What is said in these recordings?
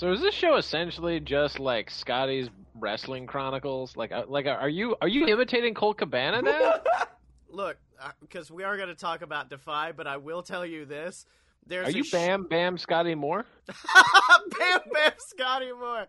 So is this show essentially just like Scotty's wrestling chronicles? Like, uh, like are you are you imitating Colt Cabana now? Look, because we are going to talk about Defy, but I will tell you this: there's are you sh- Bam Bam Scotty Moore? Bam Bam Scotty Moore.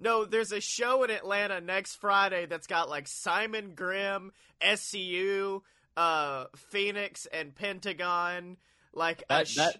No, there's a show in Atlanta next Friday that's got like Simon Grimm, SCU, uh, Fenix, and Pentagon. Like a That, sh- that,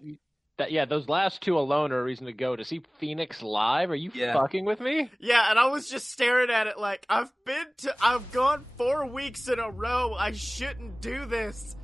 that, yeah, those last two alone are a reason to go to see Fenix live. Are you Yeah. fucking with me? yeah, and I was just staring at it like I've been to, I've gone four weeks in a row. I shouldn't do this.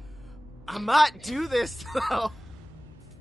I might do this though.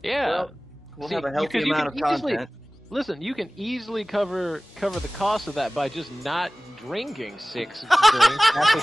Yeah. Well, We'll See, have a you- healthy 'cause you amount can of easily- content. Listen, you can easily cover cover the cost of that by just not drinking six drinks at the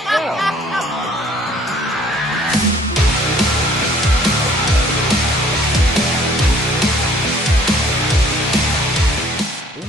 show.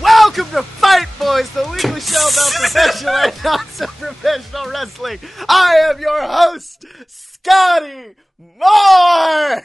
Welcome to Fight Boys, the weekly show about professional and not so professional wrestling. I am your host, Scotty Moore.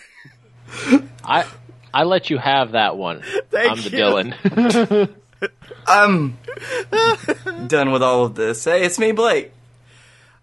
I I let you have that one. Thank I'm the you. Dylan. I'm done with all of this. Hey, it's me, Blake.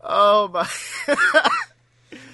Oh my!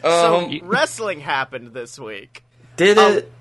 Um, so wrestling happened this week. did um, it?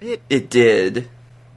It It did.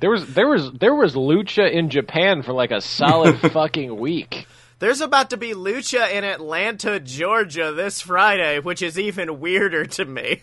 There was there was there was lucha in Japan for like a solid fucking week. there's about to be lucha in Atlanta, Georgia this Friday, which is even weirder to me.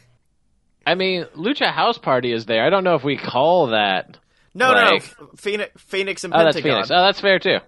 I mean, Lucha House Party is there. I don't know if we call that. No, Like- no, Fenix, Fenix and Oh, that's Fenix. Oh, that's fair too.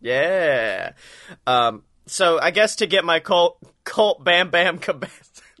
Yeah. Um, so I guess to get my cult, cult, Bam Bam Cabana,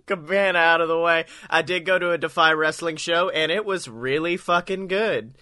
Cabana out of the way, I did go to a Defy Wrestling show, and it was really fucking good.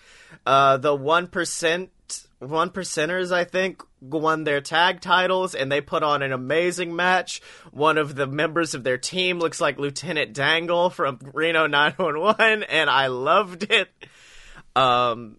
Uh, the one percent, one percenters, I think, won their tag titles, and they put on an amazing match. One of the members of their team looks like Lieutenant Dangle from Reno 911, and I loved it. Um,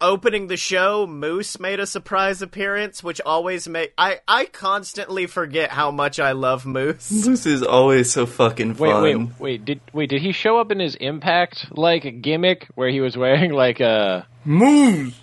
opening the show, Moose made a surprise appearance, which always make I I constantly forget how much I love Moose. Moose is always so fucking Wait, fun. wait, wait. wait! Did wait? Did he show up in his Impact like gimmick where he was wearing like a? Moose?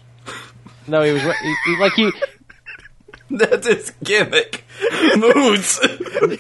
No, he was he, he- like he. That's his gimmick. Moose.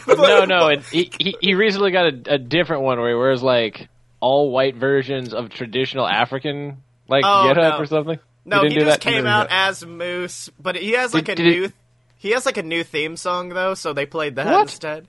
No, no. And he, he he recently got a, a different one where he wears like all white versions of traditional African like Oh, get up no. or something. No, he he, just came out as Moose, but he has like Did- a did it- new he has like a new theme song though, so they played that What? instead.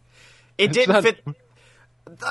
It It's didn't not- fit.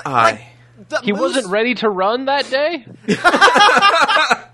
I. The He Moose- wasn't ready to run that day.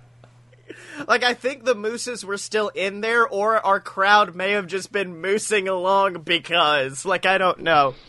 Like I think the mooses were still in there, or our crowd may have just been moosing along because, like, I don't know.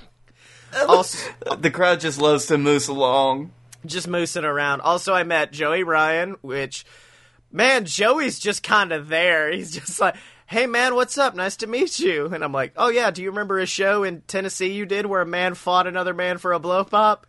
Also, The crowd just loves to moose along. Just moosing around. Also, I met Joey Ryan, which, man, Joey's just kind of there. He's just like, hey, man, what's up? Nice to meet you. And I'm like, oh, yeah, do you remember a show in Tennessee you did where a man fought another man for a blow pop?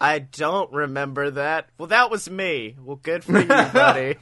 I don't remember that. Well, that was me. Well, good for you, buddy.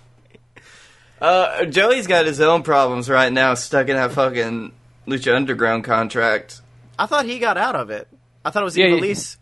Uh, Joey's got his own problems right now, stuck in that fucking Lucha Underground contract. I thought he got out of it. I thought it was Yeah, yeah, yeah. Elise.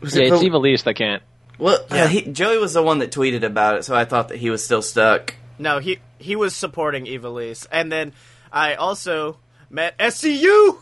Was Yeah, it it's for- Ivelisse that can't. Well, yeah, he, Joey was the one that tweeted about it, so I thought that he was still stuck. No, he he was supporting Ivelisse, and then I also met SCU,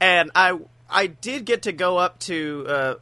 and I I did get to go up to uh,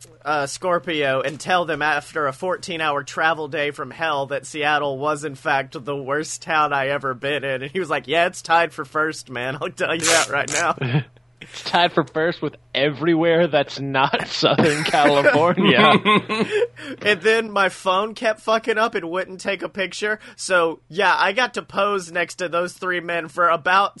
uh, Scorpio and tell them after a 14 hour travel day from hell that Seattle was in fact the worst town I ever been in, and he was like, "Yeah, it's tied for first, man. I'll tell you that right now." It's tied for first with everywhere that's not Southern California. and then my phone kept fucking up and wouldn't take a picture. So yeah, I got to pose next to those three men for about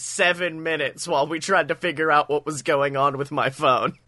seven minutes while we tried to figure out what was going on with my phone.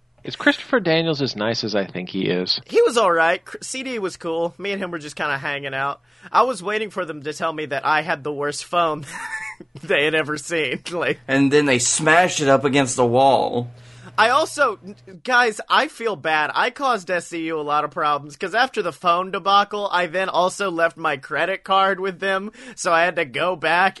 Is Christopher Daniels as nice as I think he is? He was all right. CD was cool. Me and him were just kind of hanging out. I was waiting for them to tell me that I had the worst phone they had ever seen. Like, And then they smashed it up against the wall. I also, guys, I feel bad. I caused SCU a lot of problems because after the phone debacle, I then also left my credit card with them, so I had to go back,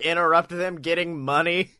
interrupt them getting money.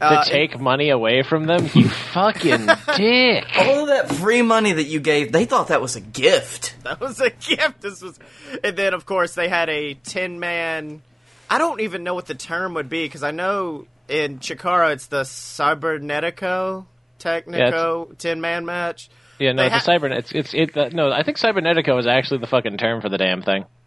To Uh, take money away from them? You fucking dick. All of that free money that you gave, they thought that was a gift. That was a gift. This was, and then of course they had a ten man I don't even know what the term would be because I know in Chikara it's the Cibernetico Technico Tin Man match. Yeah, no, They the ha- cyber. It's it's it. Uh, no, I think cibernetico is actually the fucking term for the damn thing.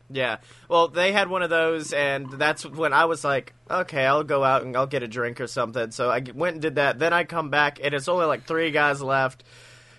Yeah. Well, they had one of those, and that's when I was like, okay, I'll go out and I'll get a drink or something. So I went and did that. Then I come back, and it's only like three guys left.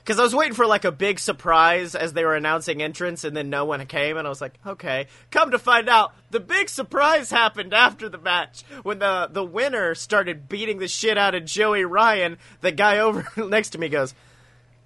Because I was waiting for like a big surprise as they were announcing entrance, and then no one came, and I was like, okay. Come to find out, the big surprise happened after the match when the the winner started beating the shit out of Joey Ryan. The guy over next to me goes,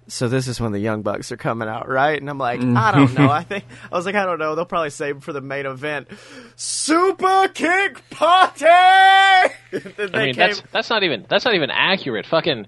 so this is when the Young Bucks are coming out, right? And I'm like, I don't know. I think I was like, I don't know. They'll probably save for the main event. Super Kick Party. I mean, came- that's that's not even that's not even accurate. Fucking,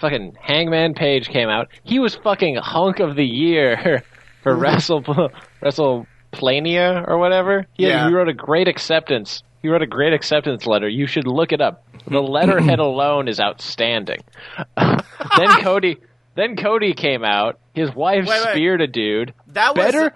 fucking Hangman Page came out. He was fucking hunk of the year for Wrestle WrestlePlania or whatever. He, had- Yeah. he wrote a great acceptance. He wrote a great acceptance letter. You should look it up. The letterhead alone is outstanding. then Cody, then Cody came out. His wife Wait, wait. speared a dude. that was better.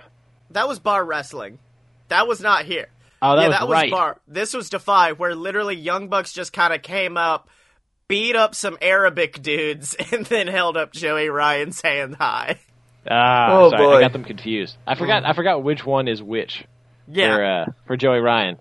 that was bar wrestling. That was not here. Oh, that yeah, was that right. was bar. This was Defy, where literally Young Bucks just kind of came up, beat up some Arabic dudes, and then held up Joey Ryan's hand high. Ah, Oh, sorry, boy. I got them confused. I forgot. I forgot which one is which Yeah, for uh, for Joey Ryan.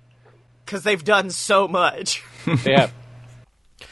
because they've done so much. yeah.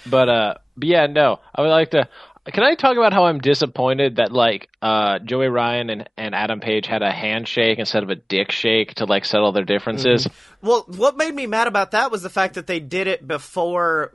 But uh but yeah, no. I would like to can I talk about how I'm disappointed that like uh Joey Ryan and, and Adam Page had a handshake instead of a dick shake to like settle their differences? Well, what made me mad about that was the fact that they did it before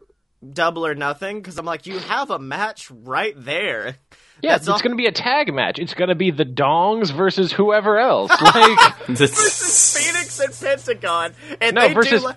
Double or Nothing. Because I'm like, you have a match right there. Yeah, That's it's all- going to be a tag match. It's going to be the Dongs versus whoever else. Like versus Fenix and Pentagon, and no they versus do. Like,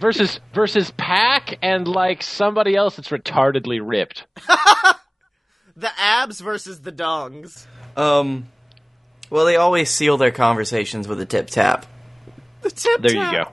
versus versus PAC and like somebody else that's retardedly ripped. the abs versus the dongs. um, well, they always seal their conversations with a tip tap. The tip There you go.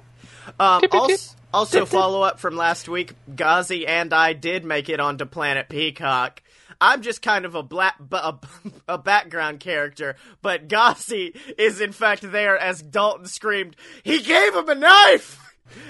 Um, Tip, tip, also, tip. Also follow up from last week. Ghazi and I did make it onto Planet Peacock. I'm just kind of a black, a, a background character, but Ghazi is in fact there as Dalton screamed, "He gave him a knife!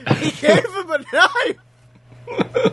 He gave him a knife!"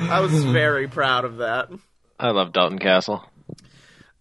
I was very proud of that. I love Dalton Castle.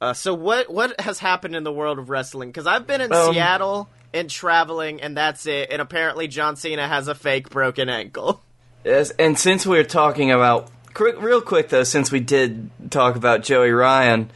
Uh, so what what has happened in the world of wrestling? Because I've been in Um, Seattle and traveling, and that's it. And apparently, John Cena has a fake broken ankle. Yes, and since we're talking about quick, real quick though, since we did talk about Joey Ryan,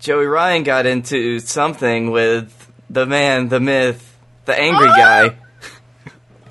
Joey Ryan got into something with the man, the myth, the angry Ah! guy.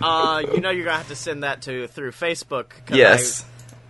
Uh, you know you're gonna have to send that to through Facebook. Yes. I-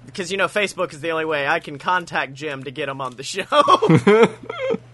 because you know Facebook is the only way I can contact Jim to get him on the show.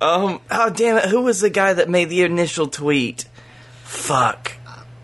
Um. Oh damn it! Who was the guy that made the initial tweet? Fuck.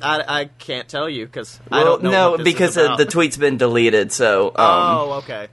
I, I can't tell you because I don't know. no, because uh, the tweet's been deleted. So. Um, Oh, okay.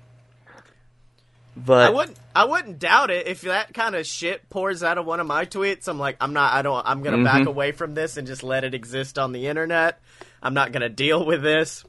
But I wouldn't. I wouldn't doubt it if that kind of shit pours out of one of my tweets. I'm like, I'm not. I don't. I'm gonna back away from this and just let it exist on the internet. I'm not gonna deal with this.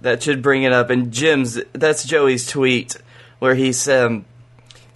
that should bring it up. And Jim's that's Joey's tweet where he's um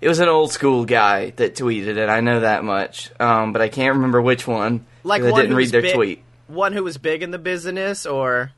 it was an old school guy that tweeted it. I know that much. Um, but I can't remember which one. Like 'cause I didn't read their big- tweet. One who was big in the business, or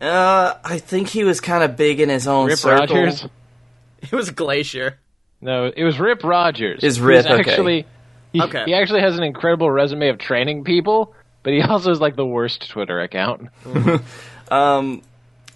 Uh, I think he was kind of big in his own Rip circle. Rogers. it was Glacier. No, it was Rip Rogers. Is Rip, okay. actually he, Okay. he actually has an incredible resume of training people, but he also has like the worst Twitter account. Um,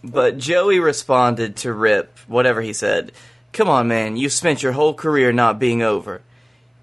but Joey responded to Rip, whatever he said. Come on, man, you spent your whole career not being over.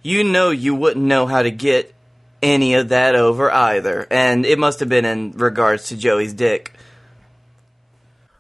You know you wouldn't know how to get any of that over either. And it must have been in regards to Joey's dick.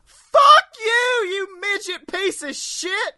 Fuck you, you midget piece of shit!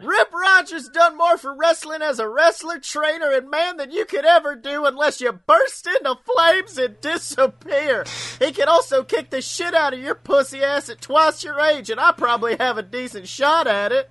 Rip Rogers done more for wrestling as a wrestler, trainer, and man than you could ever do unless you burst into flames and disappear. He can also kick the shit out of your pussy ass at twice your age, and I probably have a decent shot at it.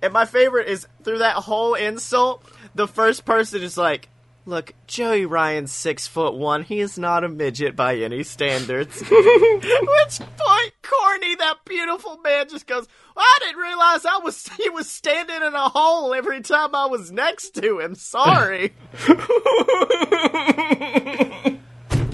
And my favorite is through that whole insult, the first person is like, Look, Joey Ryan's six foot one. He is not a midget by any standards. Which point, corny, that beautiful man just goes, well, I didn't realize I was he was standing in a hole every time I was next to him. Sorry.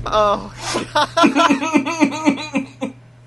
oh, God.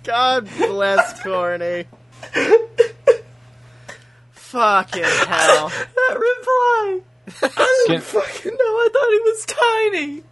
God bless Corny. Fucking hell. That reply. I didn't Can- fucking know. I thought he was tiny.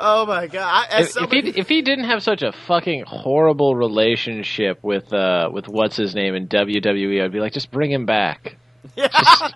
Oh my god. I, as If, if he if he didn't have such a fucking horrible relationship with uh with what's his name in WWE, I'd be like, just bring him back. Just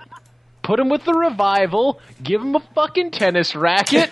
put him with the revival, give him a fucking tennis racket,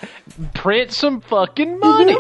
print some fucking money.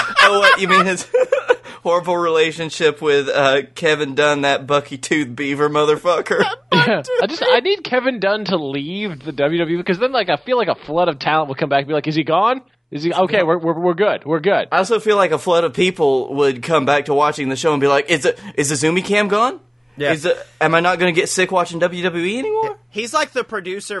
Oh, what you mean his horrible relationship with uh, Kevin Dunn, that Bucky Tooth Beaver motherfucker? Yeah. I just I need Kevin Dunn to leave the WWE because then like I feel like a flood of talent will come back and be like, is he gone? Is he okay? We're we're, we're good. We're good. I also feel like a flood of people would come back to watching the show and be like, "Is it is the Zoomy Cam gone? Yeah. Is it, am I not going to get sick watching WWE anymore?" He's like the producer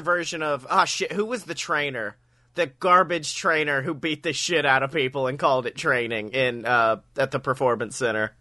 version of ah shit. Who was the trainer? The garbage trainer who beat the shit out of people and called it training in uh, at the performance center.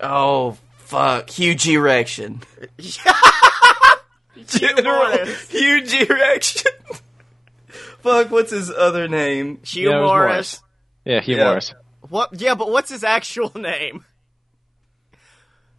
Oh fuck! Huge erection. General huge erection. fuck! What's his other name? Hugh Yeah, Morris. Morris. Yeah, Hugh Yeah. Morris. What? Yeah, but what's his actual name?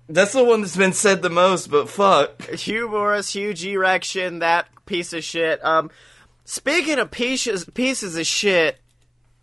That's the one that's been said the most. But fuck. Hugh Morris, huge erection, that piece of shit. Um, speaking of pieces pieces of shit,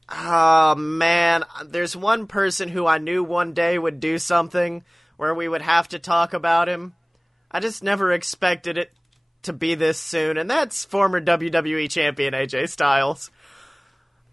oh man, there's one person who I knew one day would do something where we would have to talk about him. I just never expected it to be this soon, and that's former WWE champion AJ Styles.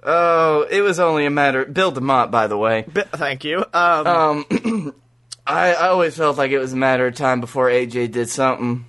Oh, it was only a matter. Bill DeMott, by the way. Bi- thank you. Um, Um, I, I always felt like it was a matter of time before AJ did something.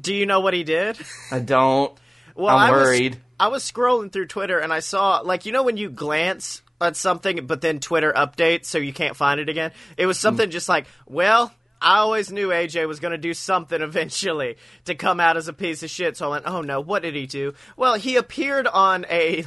do you know what he did? I don't. Well, I'm I was- I was scrolling through Twitter and I saw, like, you know, when you glance at something, but then Twitter updates so you can't find it again? It was hmm. something just like, well, I always knew AJ was going to do something eventually to come out as a piece of shit. So I went, oh no, what did he do? Well, he appeared on a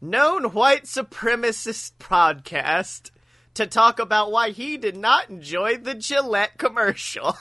known white supremacist podcast to talk about why he did not enjoy the Gillette commercial.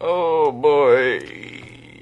Oh boy.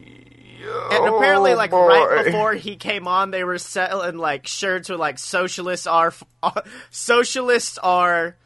And apparently, Oh, like boy. right before he came on, they were selling like shirts with like "socialists are uh, socialists are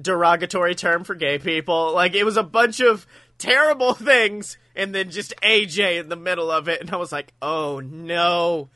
derogatory term for gay people." Like it was a bunch of terrible things, and then just AJ in the middle of it, and I was like, "Oh no,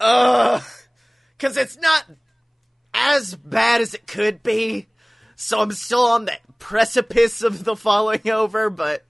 ugh," because it's not as bad as it could be. So I'm still on the precipice of the falling over, but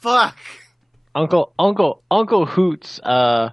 fuck. Uncle Uncle Uncle Hoots. Uh,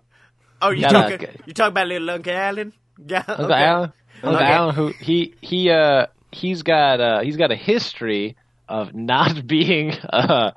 Oh, you Gotta- talking? You talking about little Uncle Allen? Yeah. Uncle okay. Alan. Uncle Okay. Alan. Who he he uh he's got uh he's got a history of not being uh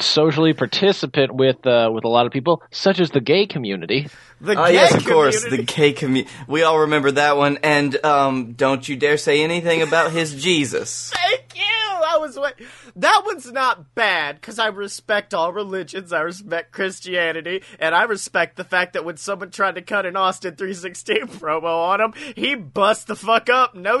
socially participant with uh with a lot of people, such as the gay community. The Oh gay yes, of course, the gay community. We all remember that one. And um, don't you dare say anything about his Jesus. Thank you. I was wait. That one's not bad because I respect all religions. I respect Christianity, and I respect the fact that when someone tried to cut an Austin 316 promo on him, he bust the fuck up, no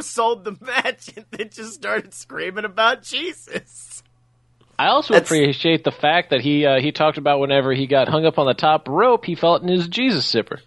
sold the match, and then just started screaming about Jesus. I also That's- appreciate the fact that he uh, he talked about whenever he got hung up on the top rope, he felt in his Jesus zipper.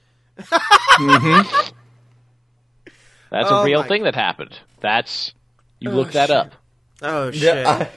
That's Oh a real my- thing that happened. That's you look that shit. up. Oh shit. I-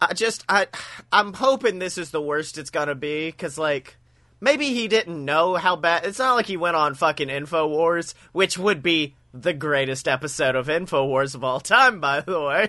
I just I I'm hoping this is the worst it's gonna be because like maybe he didn't know how bad. It's not like he went on fucking Infowars, which would be the greatest episode of Infowars of all time, by the way.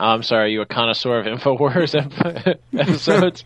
Oh, I'm sorry, are you a connoisseur of Infowars ep- episodes?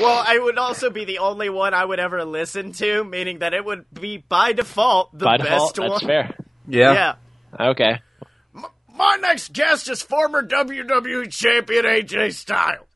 Well, I would also be the only one I would ever listen to, meaning that it would be by default the By best default, one. that's fair. yeah. Yeah. Okay. My next guest is former WWE champion AJ Styles.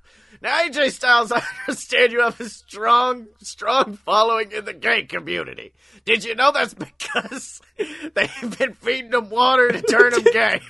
Now, AJ Styles, I understand you have a strong, strong following in the gay community. Did you know that's because they've been feeding him water to turn him gay?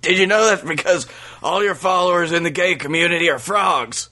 Did you know that's because all your followers in the gay community are frogs?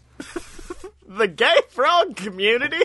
The gay frog community?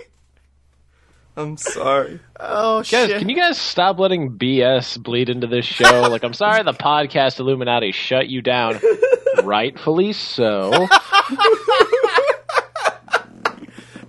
I'm sorry. Oh, Guys, shit. can you guys stop letting BS bleed into this show? like, I'm sorry the podcast Illuminati shut you down. Rightfully so.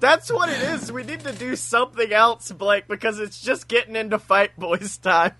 That's what it is. We need to do something else, Blake, because it's just getting into fight boys time.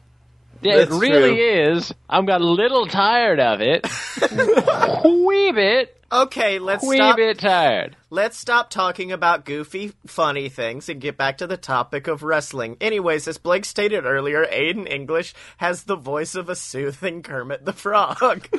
Yeah, That's it really true. is. I'm got a little tired of it. Wee bit, Okay, let's wee stop. bit tired. Let's stop talking about goofy, funny things and get back to the topic of wrestling. Anyways, as Blake stated earlier, Aiden English has the voice of a soothing Kermit the Frog.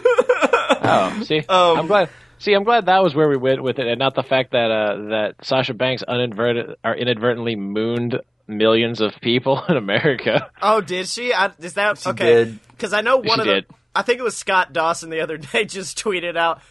Oh, see, Um, I'm glad. See, I'm glad that was where we went with it, and not the fact that uh, that Sasha Banks uninverted or inadvertently mooned millions of people in America. oh, did she? I, is that She okay? Because I know one She of the. I think it was Scott Dawson the other day just tweeted out.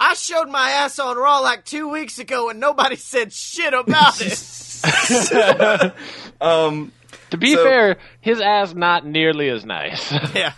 I showed my ass on Raw like two weeks ago and nobody said shit about it. Um, To be So- fair, his ass not nearly as nice. yeah.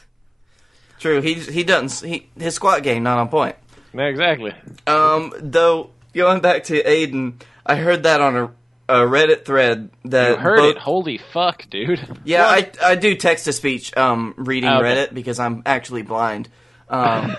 true. He he doesn't. He his squat game not on point. Yeah, exactly. Um, though going back to Aiden, I heard that on a, a Reddit thread that You heard both- it. Holy fuck, dude. Yeah, I I do text to speech um reading Okay. Reddit because I'm actually blind. Um,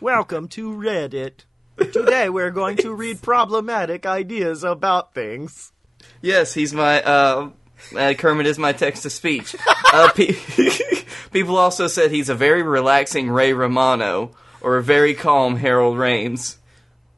Welcome to Reddit. Today we're going to read problematic ideas about things. yes, he's my uh, uh Kermit is my text to speech. Uh, pe- people also said he's a very relaxing Ray Romano or a very calm Harold Ramis.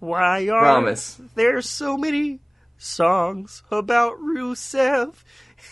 Why are Promise. there so many songs about Rusev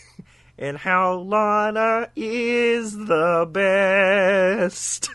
and how Lana is the best?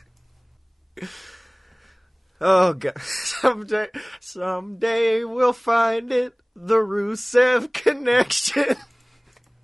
Oh god, someday, someday we'll find it. The Rusev connection.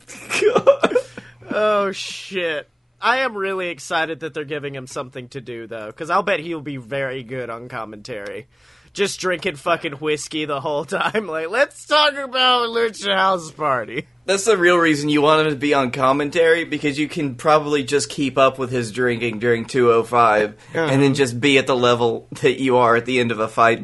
oh shit. I am really excited that they're giving him something to do though, because I'll bet he'll be very good on commentary. Just drinking fucking whiskey the whole time. Like, let's talk about Lucha House Party. That's the real reason you want him to be on commentary because you can probably just keep up with his drinking during 205 and then just be at the level that you are at the end of a fight,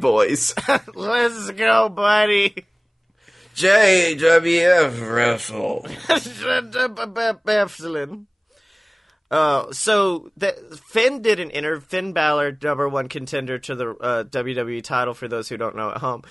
boys. Let's go, buddy. JWF wrestle. Excellent. Uh, so the, Finn did an interview. Finn Balor, number one contender to the uh, WWE title. For those who don't know at home,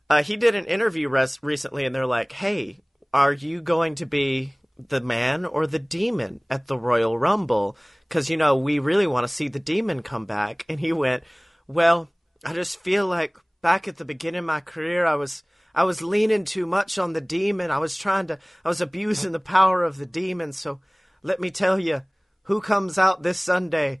uh, he did an interview res- recently, and they're like, "Hey, are you going to be the man or the demon at the Royal Rumble? Because you know we really want to see the demon come back." And he went, "Well, I just feel like back at the beginning of my career, I was." I was leaning too much on the demon. I was trying to, I was abusing the power of the demon. So let me tell you, who comes out this Sunday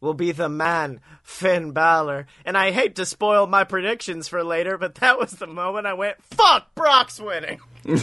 will be the man, Finn Balor. And I hate to spoil my predictions for later, but that was the moment I went, fuck, Brock's winning.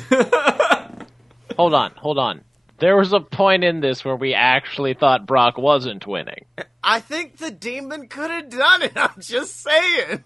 Hold on, hold on. There was a point in this where we actually thought Brock wasn't winning. I think the demon could have done it. I'm just saying.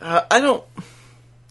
Uh, I don't.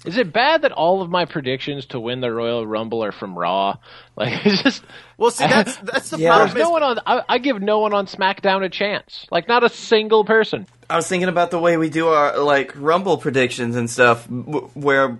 Is it bad that all of my predictions to win the Royal Rumble are from Raw? Like, it's just Well, see, that's that's the Yeah. problem. there's no one on. I, I give no one on SmackDown a chance. Like, not a single person. I was thinking about the way we do our like Rumble predictions and stuff, where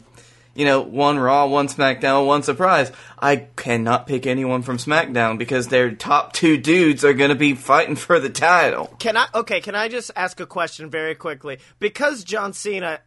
you know one Raw, one SmackDown, one surprise. I cannot pick anyone from SmackDown because their top two dudes are going to be fighting for the title. Can I? Okay, can I just ask a question very quickly? Because John Cena t-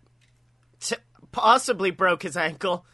possibly broke his ankle,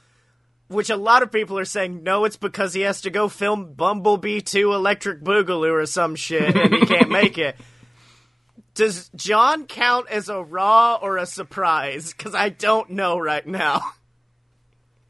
which a lot of people are saying no, it's because he has to go film Bumblebee 2 Electric Boogaloo or some shit and he can't make it. Does John count as a Raw or a surprise? Because I don't know right now.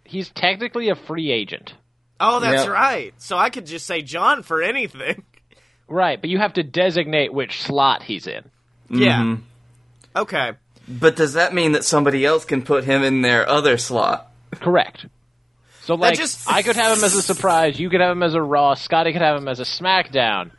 He's technically a free agent. Oh, that's Yeah. right. So I could just say John for anything. Right, but you have to designate which slot he's in. Yeah. Mm-hmm. Okay. But does that mean that somebody else can put him in their other slot? Correct. So, like, just- I could have him as a surprise, you could have him as a Raw, Scotty could have him as a SmackDown.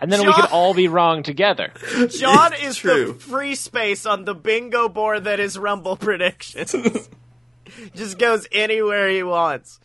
And then we could all be wrong together. John It's is true. the free space on the bingo board that is Rumble predictions. Just goes anywhere he wants.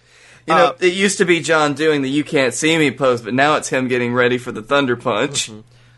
You know, Uh, it used to be John doing the "You can't see me" pose, but now it's him getting ready for the Thunder Punch.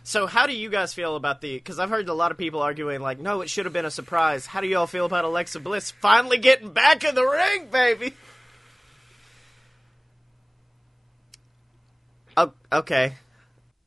So, how do you guys feel about the? Because I've heard a lot of people arguing, like, no, it should have been a surprise. How do you all feel about Alexa Bliss finally getting back in the ring, baby? Oh, okay.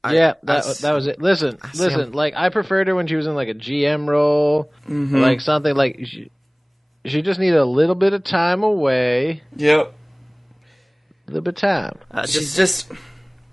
I- yeah, I that s- that was it. Listen, see listen. him. Like I preferred her when she was in like a GM role, like something like she, she just needed a little bit of time away, Yep. a little bit of time. uh, She's just, just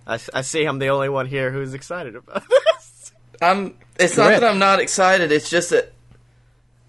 I, I see I'm the only one here who's excited about this. I'm. It's not that I'm not excited. It's just that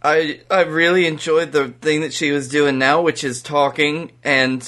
I I really enjoyed the thing that she was doing now, which is talking and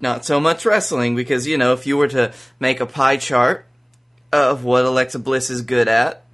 not so much wrestling. Because you know, if you were to make a pie chart of what Alexa Bliss is good at,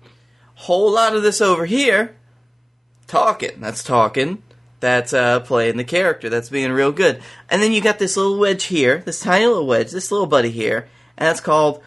whole lot of this over here, talking. That's talking. That's uh, playing the character. That's being real good. And then you got this little wedge here, this tiny little wedge, this little buddy here, and that's called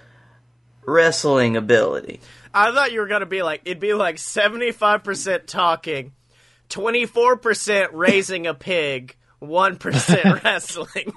wrestling ability. I thought you were gonna be like it'd be like seventy five percent talking, twenty four percent raising a pig, one percent wrestling.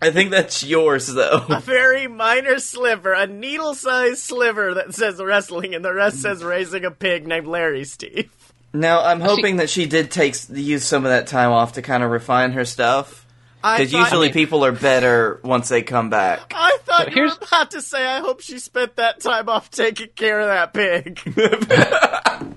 I think that's yours though. A very minor sliver, a needle sized sliver that says wrestling, and the rest says raising a pig named Larry Steve. Now I'm hoping that she did take use some of that time off to kind of refine her stuff. I Because thought- usually people are better once they come back. I thought So you were here's- about to say I hope she spent that time off taking care of that pig.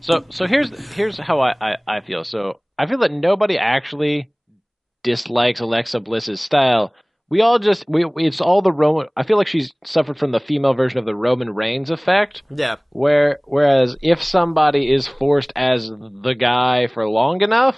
So so here's here's how I, I, I feel. So I feel that nobody actually dislikes Alexa Bliss's style. We all just we we- it's all the Roman. I feel like she's suffered from the female version of the Roman Reigns effect, yeah. where whereas if somebody is forced as the guy for long enough,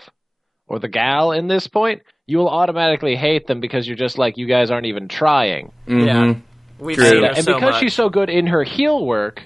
or the gal in this point, you will automatically hate them because you're just like you guys aren't even trying. Yeah. We've True. seen and so because much. she's so good in her heel work,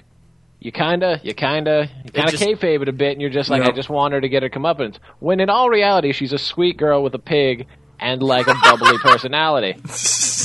you kinda, you kinda, you kinda just- kayfabe it a bit, and you're just like, Yep. I just want her to get her comeuppance. When in all reality, she's a sweet girl with a pig and like a bubbly personality.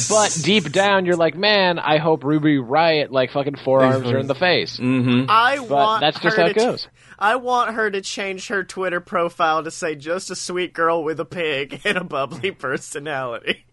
But deep down, you're like, man, I hope Ruby Riott like fucking forearms her in the face. Mm-hmm. I But want that's just her how it to ch- goes. I want her to change her Twitter profile to say just a sweet girl with a pig and a bubbly personality.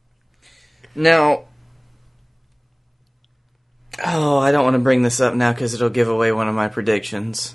Now, oh, I don't want to bring this up now because it'll give away one of my predictions.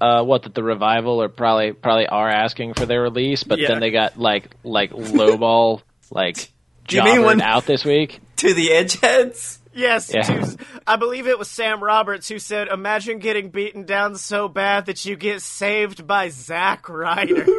Uh, what that the revival are probably probably are asking for their release, but Yeah. then they got like like lowball like Do you mean jobbered when- out this week. To the Edgeheads. Yes, Yeah. to- I believe it was Sam Roberts who said, "Imagine getting beaten down so bad that you get saved by Zack Ryder."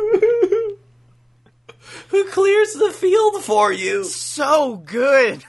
Who clears the field for you? so good.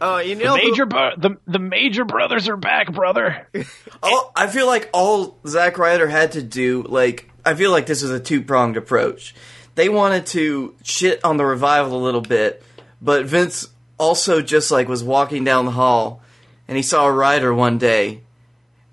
Oh, you know, who- Major bro- the the major brothers are back, brother. All, oh, I feel like all Zack Ryder had to do, like, I feel like this was a two pronged approach. They wanted to shit on the revival a little bit, but Vince also just like was walking down the hall and he saw a Ryder one day,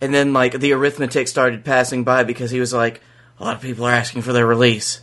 and then like the arithmetic started passing by because he was like, a lot of people are asking for their release.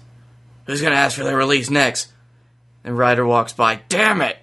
Who's gonna ask for their release next? And Ryder walks by. Damn it!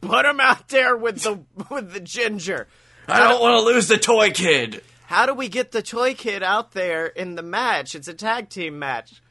put him out there with the with the ginger. I don't want to lose the toy kid. How do we get the toy kid out there in the match? It's a tag team match.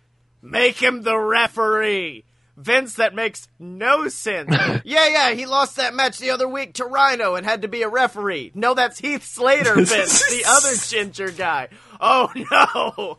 Make him the referee. Vince, that makes no sense. yeah, yeah, he lost that match the other week to Rhino and had to be a referee. No, that's Heath Slater, Vince, the other ginger guy. Oh no!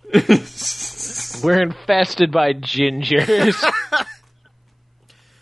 We're infested by gingers.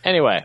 anyway,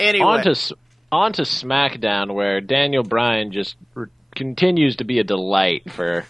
Anyway, on to on to SmackDown, where Daniel Bryan just r- continues to be a delight for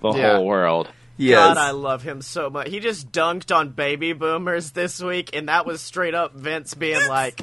the Yeah. whole world. Yes. God, I love him so much. He just dunked on baby boomers this week, and that was straight up Vince being like,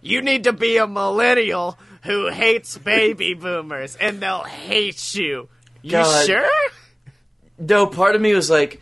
"You need to be a millennial who hates baby boomers, and they'll hate you." You God. sure? No, part of me was like,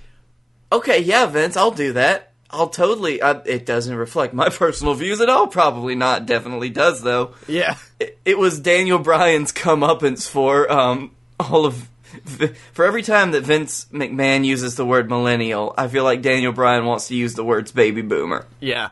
okay, yeah, Vince, I'll do that. I'll totally. I, it doesn't reflect my personal views at all. Probably not. Definitely does though. Yeah. It, it was Daniel Bryan's comeuppance for um all of for every time that Vince McMahon uses the word millennial. I feel like Daniel Bryan wants to use the words baby boomer. Yeah.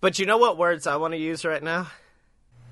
But you know what words I want to use right now?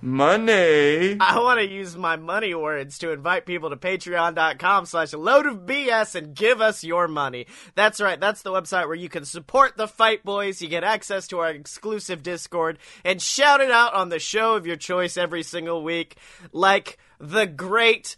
Money. I want to use my money words to invite people to patreon.com slash load of BS and give us your money. That's right. That's the website where you can support the Fight Boys. You get access to our exclusive Discord and shout it out on the show of your choice every single week. Like the great,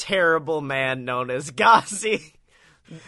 terrible man known as Gazi.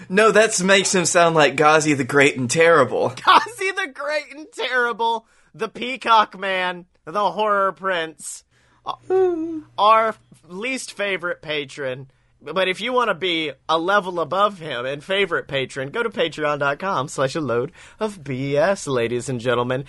No, that makes him sound like Ghazi the Great and Terrible. Gazi the great and terrible. The Peacock Man. The Horror Prince. Uh, our least favorite patron. But if you want to be a level above him and favorite patron, go to patreon.com slash a load of BS, ladies and gentlemen.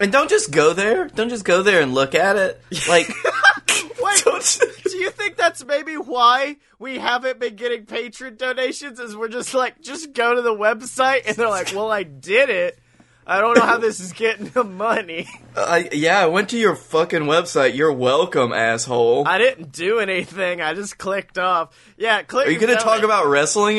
And don't just go there. Don't just go there and look at it. Like, What? Do you think that's maybe why we haven't been getting patron donations? Is we're just like, just go to the website and they're like, well, I did it. I don't know how this is getting the money. I yeah, I went to your fucking website. You're welcome, asshole. I didn't do anything. I just clicked off. Yeah, click. Are you gonna talk about wrestling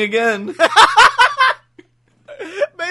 again? Maybe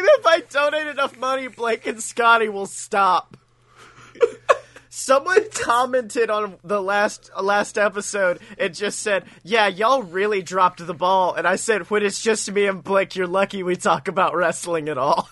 if I donate enough money, Blake and Scotty will stop. Someone commented on the last last episode and just said, "Yeah, y'all really dropped the ball." And I said, "When it's just me and Blake, you're lucky we talk about wrestling at all."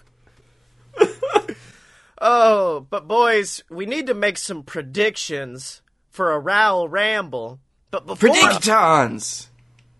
oh, but boys, we need to make some predictions for a Royal Rumble. But before, Predictons.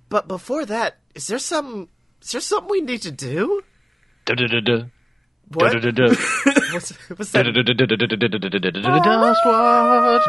but before that, is there some is there something we need to do? Da-da-da-da. What? What's, what's that? Dust watch.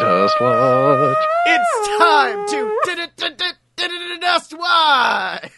Dust watch. It's time to dust watch.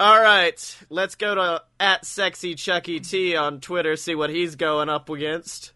All right, let's go to at sexy Chuckie T on Twitter. See what he's going up against.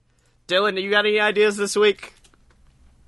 Dylan, you got any ideas this week?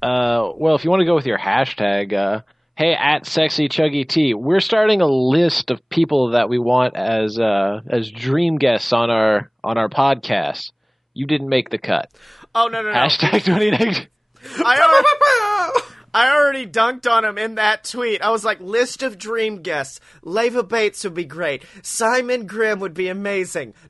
Uh, well, if you want to go with your hashtag, uh, hey at sexy Chuckie T, we're starting a list of people that we want as uh, as dream guests on our on our podcast. You didn't make the cut. Oh no no no! Hashtag twenty next. I already, I already dunked on him in that tweet. I was like, list of dream guests. Leva Bates would be great. Simon Grimm would be amazing.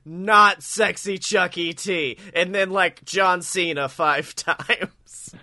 Not sexy Chuckie T. And then like John Cena five times.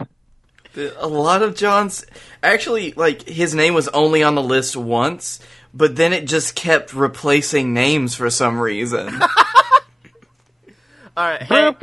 A lot of John's actually like his name was only on the list once, but then it just kept replacing names for some reason. All right, hey,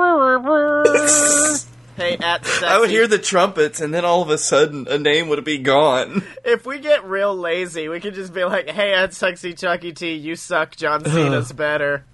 hey, at sexy. I would hear the trumpets, and then all of a sudden, a name would be gone. if we get real lazy, we could just be like, "Hey, at sexy Chuckie T, you suck. John Cena's better."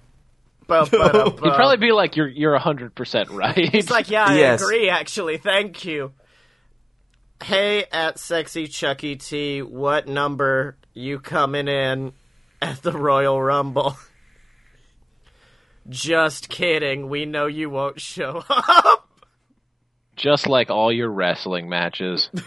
Ba, ba, da, ba. You'd probably be like, you're you're hundred percent right. It's like, yeah, I Yes. agree, actually. Thank you. Hey, at Sexy Chuckie T, what number you coming in at the Royal Rumble? Just kidding. We know you won't show up. just like all your wrestling matches.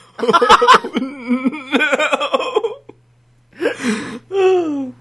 Oh,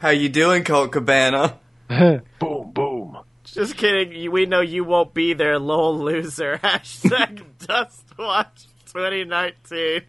How you doing, Colt Cabana? boom boom. Just kidding. We know you won't be there, lol loser. Hashtag Dustwatch 2019.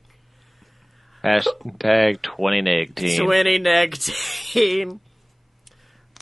Hashtag twenty nineteen. 2019.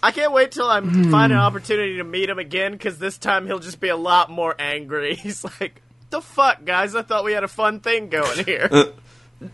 I can't wait till I hmm. find an opportunity to meet him again because this time he'll just be a lot more angry. He's like, "The fuck, guys! I thought we had a fun thing going here." Uh,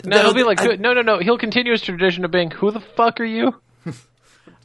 no, he'll be like, I- no, no, no. He'll continue his tradition of being, who the fuck are you?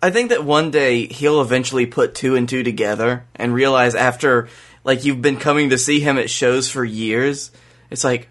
I think that one day he'll eventually put two and two together and realize after, like, you've been coming to see him at shows for years, it's like,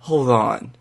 hold on.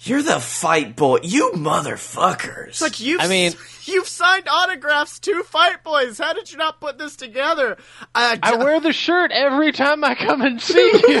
You're the fight boy. You motherfuckers. like you've, I mean- you've signed autographs to Fight Boys. How did you not put this together? I, uh, I wear the shirt every time I come and see you.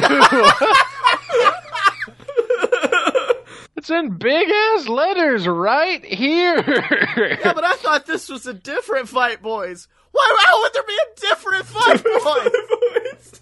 it's in big ass letters right here. yeah, but I thought this was a different Fight Boys. Why? How would there be a different Fight Boys?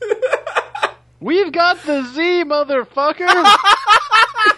We've got the Z, motherfucker.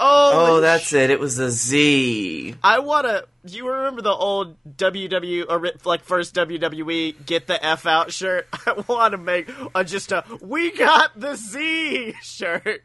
oh, that's it. It was the Z. I want to. Do you remember the old WW or like first WWE get the F out shirt? I want to make a, just a we got the Z shirt.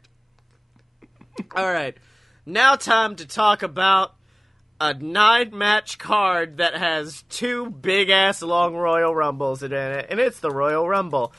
All right, now time to talk about a nine match card that has two big ass long Royal Rumbles in it, and it's the Royal Rumble.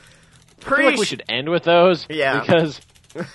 I feel like we should end with those. Yeah. Because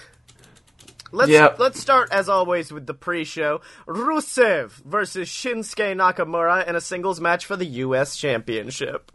Let's Yep. let's start as always with the pre-show. Rusev versus Shinsuke Nakamura in a singles match for the U.S. Championship.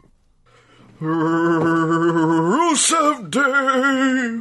Rusev Day.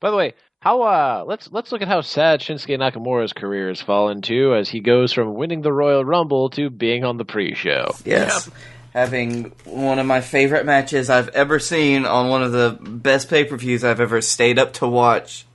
By the way, how uh let's let's look at how sad Shinsuke Nakamura's career has fallen to as he goes from winning the Royal Rumble to being on the pre-show. Yes. Having one of my favorite matches I've ever seen on one of the best pay per views I've ever stayed up to watch.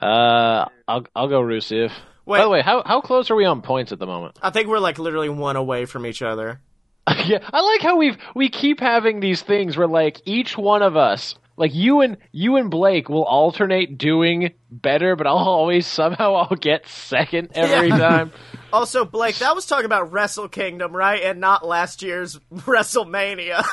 Uh I'll I'll go Rusev. Wait. By the way, how how close are we on points at the moment? I think we're like literally one away from each other. yeah, I like how we've we keep having these things where like each one of us like you and you and Blake will alternate doing better, but I'll always somehow I'll get second every Yeah. time. Also, Blake, that was talking about Wrestle Kingdom, right? And not last year's WrestleMania,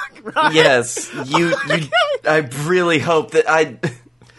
right? Yes, you. you I really hope that I.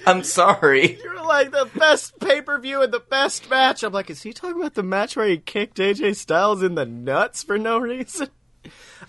I'm sorry. You're like the best pay per view and the best match. I'm like, is he talking about the match where he kicked AJ Styles in the nuts for no reason?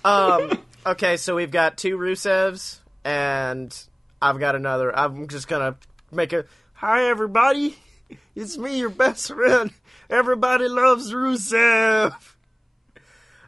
Um. okay, so we've got two Rusevs, and I've got another. I'm just gonna make a hi, everybody. It's me, your best friend. Everybody loves Rusev.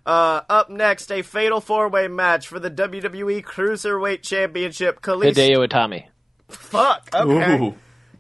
Uh, up next, a fatal four-way match for the WWE Cruiserweight Championship. Kalisto, Hideo Itami. fuck. Okay. Ooh.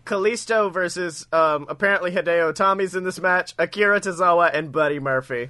Kalisto versus um, apparently Hideo Itami's in this match, Akira Tozawa and Buddy Murphy.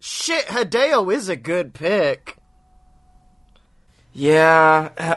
Shit, Hideo is a good pick. Yeah. uh,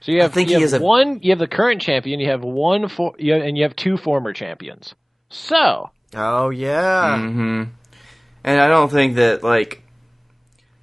So you have, think you he have is a- one. You have the current champion. You have one for, you have, and you have two former champions. So Oh yeah. And I don't think that like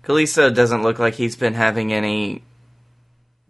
Kalisto doesn't look like he's been having any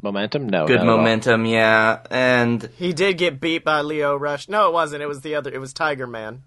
momentum, no good not at all. momentum. Yeah, and He did get beat by Lio Rush. No, it wasn't. It was the other. It was Tiger Man.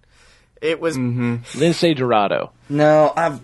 It was Lince Dorado. no, I've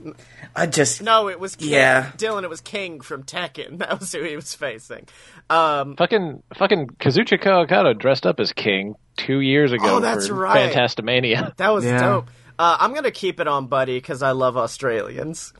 I just no, it was King. Yeah. Dylan. It was King from Tekken. That was who he was facing. Um, Fucking fucking Kazuchika Okada dressed up as King two years ago. Oh, that's for right. Fantasticamania. that was Yeah. dope. Uh, I'm gonna keep it on Buddy because I love Australians.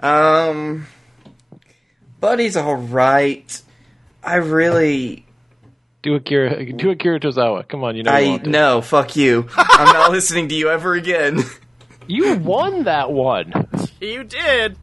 um, Buddy's all right. I really Do Akira, do Akira Tozawa. Come on, you know you I want no fuck you. I'm not listening to you ever again. You won that one. You did.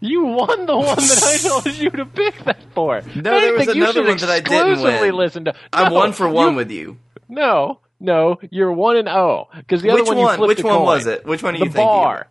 You won the one that I told you to pick that for. No, there was another one that I didn't win. Listen to. I'm one for one you- with you. No, no, you're one and oh. Because the other Which one, you one? flipped Which one coin. was it? Which one are The you thinking? bar.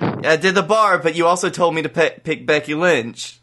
I did the bar, but you also told me to pe- pick Becky Lynch.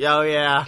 Oh yeah.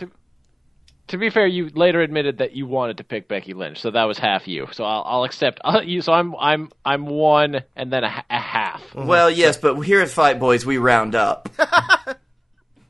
To be fair, you later admitted that you wanted to pick Becky Lynch, so that was half you. So I'll, I'll accept I'll, you. So I'm I'm I'm one and then a half. Well, yes, but here at Fight Boys we round up.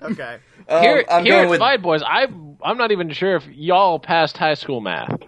Okay. Um, Here, I'm here at with Fight Boys, I I'm not even sure if y'all passed high school math.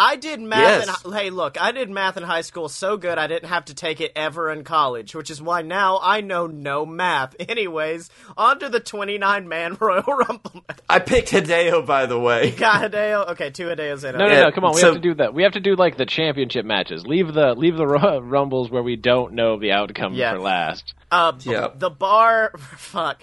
I did math. Yes. In, hey, look, I did math in high school so good I didn't have to take it ever in college, which is why now I know no math. Anyways, on to the 29 man Royal Rumble. match. I picked Hideo, by the way. Got Hideo. Okay, two Hideos in. No, no, no! Come on, we so- have to do that. We have to do like the championship matches. Leave the leave the ru- rumbles where we don't know the outcome Yeah. for last. Uh, b- Yeah. The bar. Fuck.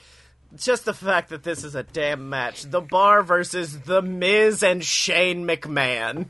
Just the fact that this is a damn match. The bar versus The Miz and Shane McMahon.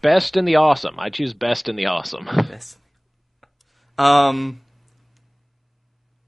Best in the awesome. I choose best in the awesome Um,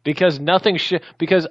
because nothing. Sh- because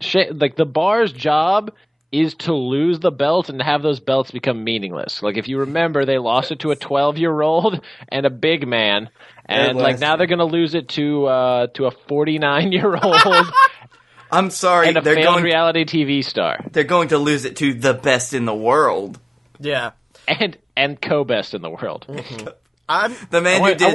sh- like the bar's job is to lose the belt and have those belts become meaningless. Like if you remember, they lost it to a 12 year old and a big man, and like now they're gonna lose it to uh, to a 49 year old I'm sorry, and a they're failed going. reality TV star. They're going to lose it to the best in the world. Yeah. and and co-best in the world. I'm. The man I who want, I did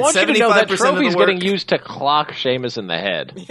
want you to know that percent of trophy's the work. getting used to clock Sheamus in the head.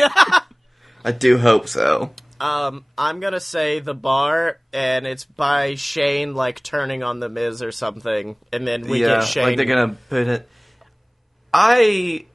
I do hope so. Um, I'm gonna say the bar, and it's by Shane like turning on the Miz or something, and then we yeah, get Shane. like they're gonna put it. I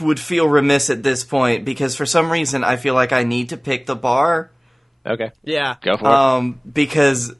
would feel remiss at this point because for some reason I feel like I need to pick the bar. Okay, Yeah, go for it. Um, because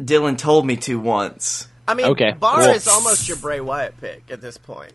Dylan told me to once. I mean, Okay, bar cool. is almost your Bray Wyatt pick at this point.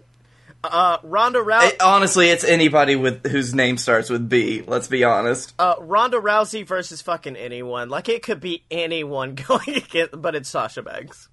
Uh, Ronda Rousey. It- honestly, it's anybody with whose name starts with B. Let's be honest. uh, Ronda Rousey versus fucking anyone. Like it could be anyone going against, but it's Sasha Banks.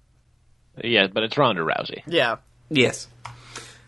yeah, but it's Ronda Rousey. Yeah, Yes.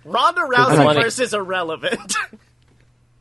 Ronda Rousey Money. versus irrelevant.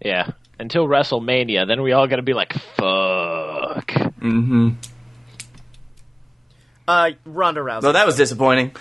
Yeah, until WrestleMania, then we all got to be like, fuck. Mm-hmm. Uh, Ronda Rousey. So that was disappointing.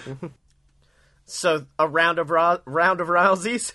so a round of Ro- round of Rouseys.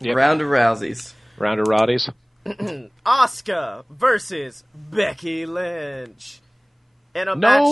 Yep. Round of Rouseys. Round of Roddies. Asuka versus Becky Lynch. In a No match,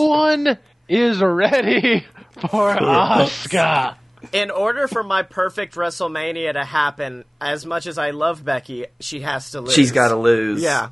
one is ready for Asuka. in order for my perfect WrestleMania to happen, as much as I love Becky, she has to lose. She's got to lose. Yeah.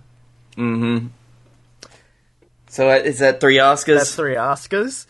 Mm-hmm. So uh, is that three Asukas? That's three Asukas.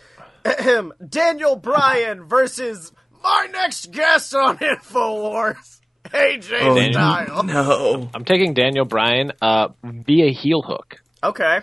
Daniel Bryan versus my next guest on Infowars, AJ Oh, Styles. no. I'm taking Daniel Bryan uh, via heel hook. Okay.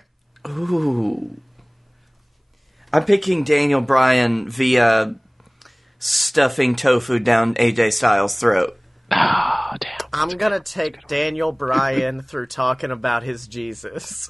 Ooh. I'm picking Daniel Bryan via stuffing tofu down AJ Styles' throat. Oh, damn. I'm gonna take Daniel Bryan through talking about his Jesus.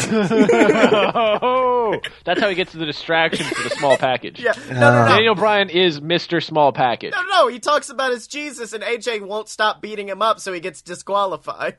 Oh, that's how he gets the distraction for the small package. Yeah. No, no, no. Daniel Bryan is Mr. Small Package. No, no, he talks about his Jesus, and AJ won't stop beating him up, so he gets disqualified.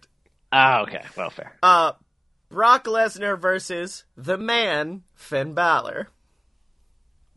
Ah, okay. Well, fair. Uh, Brock Lesnar versus the man, Finn Balor.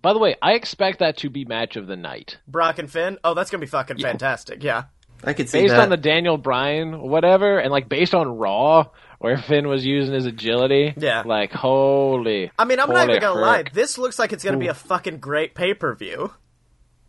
By the way, I expect that to be match of the night. Brock and Finn? Oh, that's gonna be fucking fantastic, yeah. I could see Based that. on the Daniel Bryan whatever, and like based on Raw, where Finn was using his agility. Yeah. Like, holy. I mean, I'm not even gonna lie, this looks like it's gonna be a fucking great pay per view.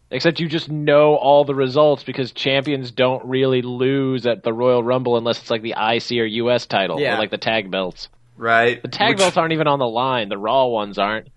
Except you just know all the results because champions don't really lose at the Royal Rumble unless it's like the IC or US title Yeah. or like the tag belts. right? The tag Which- belts aren't even on the line. The Raw ones aren't.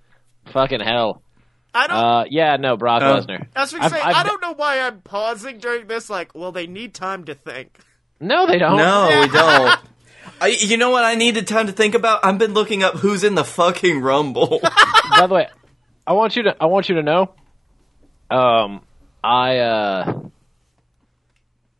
Fucking hell. I don't. Uh, yeah, no, Brock Uh, Lesnar. I was gonna I've- say, I've- I don't know why I'm pausing during this. Like, well, they need time to think. No, they don't. No, we don't. I, you know what I needed time to think about? I've been looking up who's in the fucking Rumble. By the way, I want you to I want you to know, um, I uh,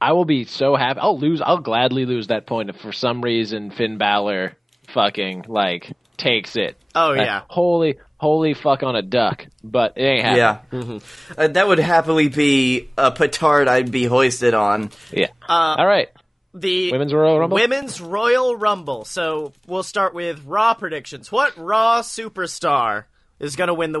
I will be so happy. I'll lose. I'll gladly lose that point if for some reason Finn Balor fucking like takes it. Oh Like, yeah, holy holy fuck on a duck. But it ain't happening. yeah. Uh, that would happily be a petard I'd be hoisted on. Yeah. Uh, All right. The Women's Royal Rumble. Women's Royal Rumble. So we'll start with Raw predictions. What Raw superstar is gonna win the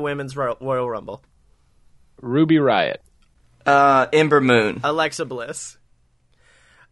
Women's Ro- Royal Rumble? Ruby Riott. Uh, Ember Moon. Alexa Bliss.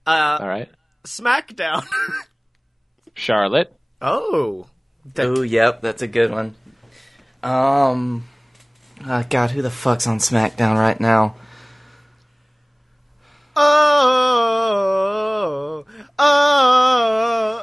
Uh, All right. SmackDown. Charlotte. oh, The- Ooh, yep, that's a good one. Um, uh, God, who the fuck's on SmackDown right now? Oh,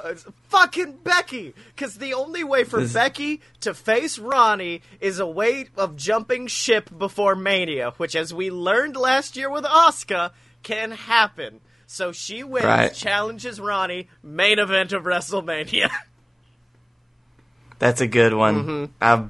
it's fucking Becky. Because the only way for This- Becky to face Ronnie is a way of jumping ship before Mania, which, as we learned last year with Asuka, can happen. So she wins, Right. challenges Ronnie, main event of WrestleMania. That's a good one. Mm-hmm.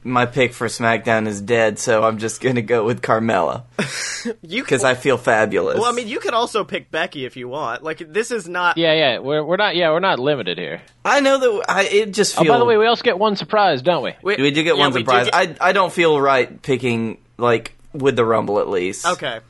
I've, my pick for SmackDown is dead, so I'm just gonna go with Carmella you because I feel fabulous. well, I mean, you could also pick Becky if you want. Like, this is not. Yeah, yeah. We're we're not. Yeah, we're not limited here. I know that I, it just Oh, by the way, we also get one surprise, don't we? We, we do get yeah, one surprise. get- I I don't feel right picking like with the Rumble at least. okay.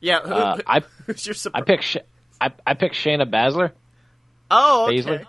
Yeah, who, Uh, I who's your I surprise? pick Sh- I I pick Shayna Baszler. Oh, okay. Baszler?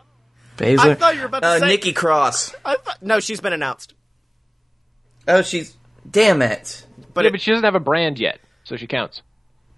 Baszler. I thought you were about to uh, say- Nikki Cross. I thought, no, she's been announced. Oh, she's damn it. But yeah, it- but she doesn't have a brand yet, so she counts.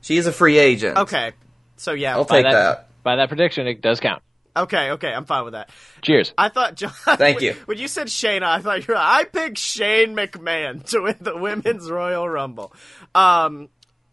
She is a free agent. Okay. So yeah. I'll By take that. By that prediction, it does count. Okay, okay, I'm fine with that. Cheers. I thought John. Thank when, you. When you said Shayna, I thought you were. I picked Shane McMahon to win the Women's Royal Rumble. Um,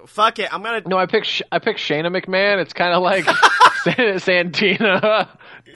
fuck it, I'm gonna. No, I pick Sh- I pick Shayna McMahon. It's kind of like San- Santina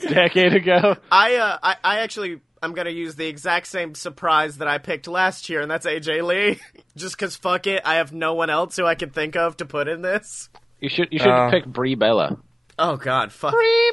a decade ago. I uh, I, I actually. I'm gonna use the exact same surprise that I picked last year, and that's AJ Lee. Just cause fuck it, I have no one else who I can think of to put in this. You should you should Uh. pick Brie Bella. Oh god, fuck. Brie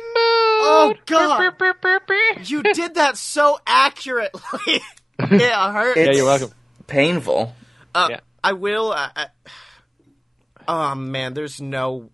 Oh, God. You did that so accurately. it hurts. Yeah, you're welcome. Painful. Uh, Yeah. I will. Uh, uh, oh man, there's no.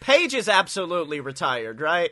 Paige is absolutely retired, right?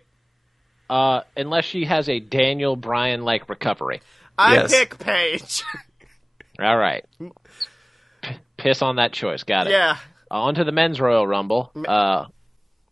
Uh, unless she has a Daniel Bryan like recovery. I Yes. pick Paige. All right. P- piss on that choice. Got it. yeah. on to the men's Royal Rumble. Uh,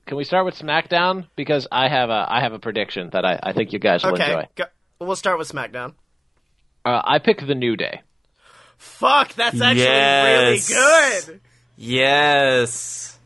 can we start with SmackDown because I have a I have a prediction that I, I think you guys will Okay. enjoy. Go- we'll start with SmackDown. Uh, I pick the New Day. Fuck, that's actually Yes. really good. Yes.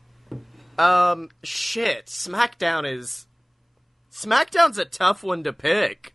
Um, shit. SmackDown is. SmackDown's a tough one to pick.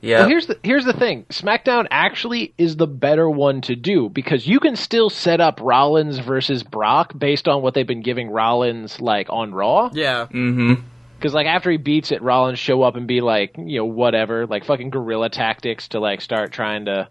Yeah. Well, here's the here's the thing. SmackDown actually is the better one to do because you can still set up Rollins versus Brock based on what they've been giving Rollins like on Raw. Yeah. mm-hmm. Because like after he beats it, Rollins show up and be like, you know, whatever, like fucking guerrilla tactics to like start trying to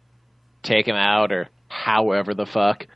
take him out or however the fuck.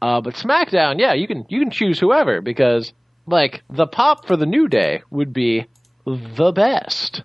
Uh, but SmackDown, yeah, you can you can choose whoever because like the pop for the New Day would be the best.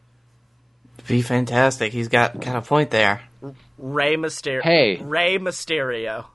Be fantastic. He's got got a point there. Rey Mysterio. Hey. Rey Mysterio.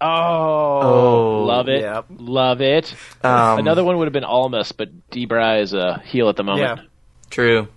Oh, Oh, love it, yep. love it. Um, Another one would have been Almas, but Debra is a heel at the moment. Yeah. True.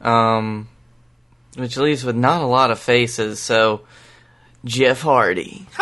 Um, which leaves with not a lot of faces. So, Jeff Hardy.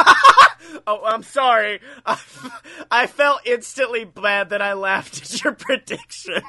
Oh, I'm sorry. I, I felt instantly bad that I laughed at your prediction.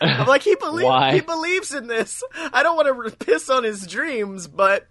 I'm like, he believes he believes in this. I don't want to piss on his dreams, but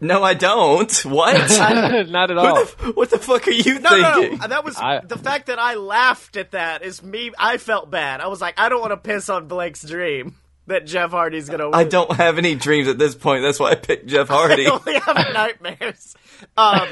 No, I don't. What? Not at all. Who the- what the fuck are you no, no, thinking? no. That was I- the fact that I laughed at that is me. I felt bad. I was like, I don't want to piss on Blake's dream that Jeff Hardy's gonna. Win. I don't have any dreams at this point. That's why I picked Jeff Hardy. I only have nightmares. Um,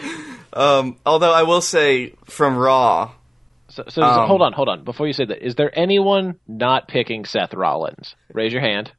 um, although I will say, from Raw, So, so Um, hold on, hold on. Before you say that, is there anyone not picking Seth Rollins? Raise your hand.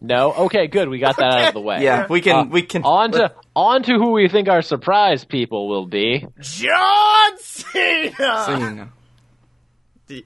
No. Okay, good. We got that out of the way. yeah, we can, Uh, we can. on to on to who we think our surprise people will be. John Cena. Cena.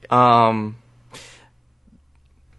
Um,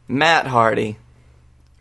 Matt Hardy.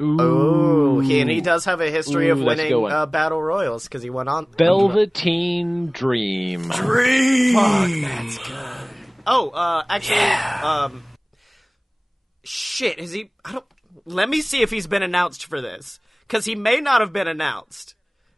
Ooh, he, and he does have a history of Ooh, that's a good winning uh, battle royals because he went on. Velveteen Dream. Dream. Oh, uh, actually, um, shit, is he? I don't. Let me see if he's been announced for this because he may not have been announced.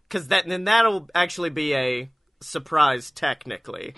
Because that then that'll actually be a surprise technically.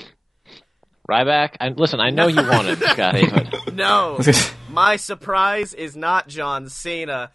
Ryback. I, listen, I know you wanted Scotty, but No, my surprise is not John Cena.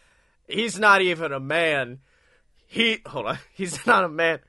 He's not even a man. He hold on, he's not a man.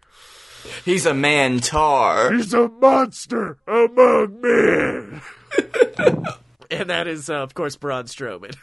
He's a man tar. He's a monster among men. and that is, uh, of course, Braun Strowman.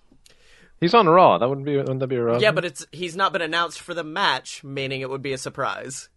he's on Raw. That wouldn't be wouldn't that be a Raw? Yeah, but it's he's not been announced for the match, meaning it would be a surprise.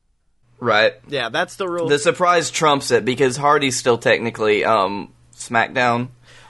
Right. Yeah, that's the rule. The surprise trumps it because Hardy's still technically um SmackDown,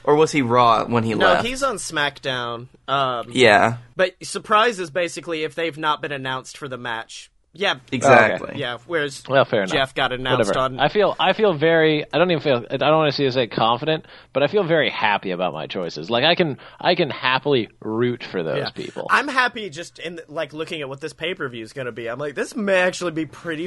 or was he Raw when he no, left? No, he's on SmackDown. Um, yeah, But surprise is basically if they've not been announced for the match. Yeah, exactly. yeah. Whereas Well, fair enough. Jeff got announced Whatever. on. I feel I feel very I don't even feel I don't want to see this say confident, but I feel very happy about my choices. Like I can I can happily root for those Yeah. people. I'm happy just in like looking at what this pay per view is going to be. I'm like, this may actually be pretty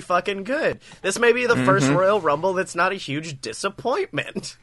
fucking good. This may be the first Mm-hmm. Royal Rumble that's not a huge disappointment.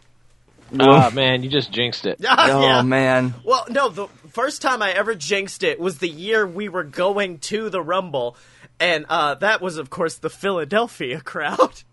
Ah man, you just jinxed it. Oh Yeah. man, Well, no, the first time I ever jinxed it was the year we were going to the Rumble, and uh, that was, of course, the Philadelphia crowd.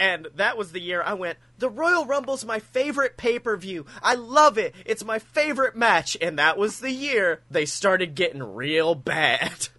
And that was the year I went, the Royal Rumble's my favorite pay per view. I love it. It's my favorite match. And that was the year they started getting real bad.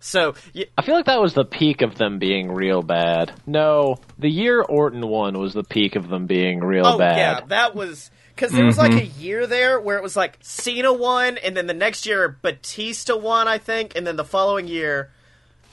So, y- I feel like that was the peak of them being real bad. No, the year Orton won was the peak of them being real oh, bad. yeah, that was. Because there was like a year there where it was like Cena won, and then the next year Batista won, I think, and then the following year,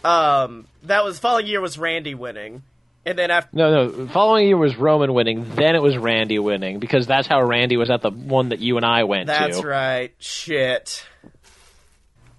um, that was following year was Randy winning, and then after No, no. Following year was Roman winning, then it was Randy winning because that's how Randy was at the one that you and I went that's to. That's right, shit.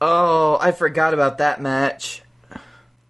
Oh I forgot about that match.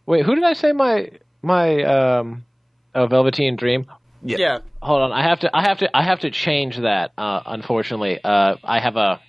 Wait, who did I say my my um oh, Velveteen Dream? Yeah, yeah. Hold on, I have to I have to I have to change that. Uh, unfortunately, uh, I have a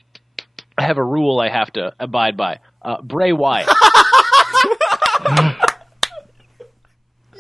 I have a rule I have to abide by. Uh, Bray Wyatt.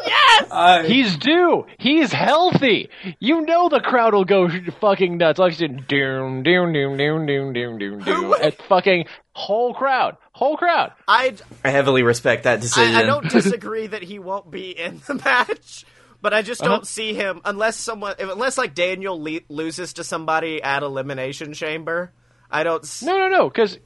Yes He's due. He's healthy. You know the crowd will go fucking nuts. Like doom doom doom doom doom doom doom doom doom. At fucking whole crowd, whole crowd. I, I heavily respect that decision. I I don't disagree that he won't be in the match, but I just don't see him unless someone unless like Daniel le- loses to somebody at Elimination Chamber. I don't. s- No, no, no, because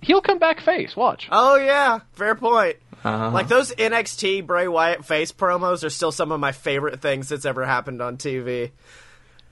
he'll come back face. Watch. Oh yeah, fair point. Uh-huh. Like those NXT Bray Wyatt face promos are still some of my favorite things that's ever happened on TV.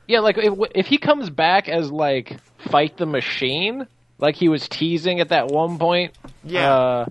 Yeah, like if, if he comes back as like fight the machine, like he was teasing at that one point. Yeah. Uh,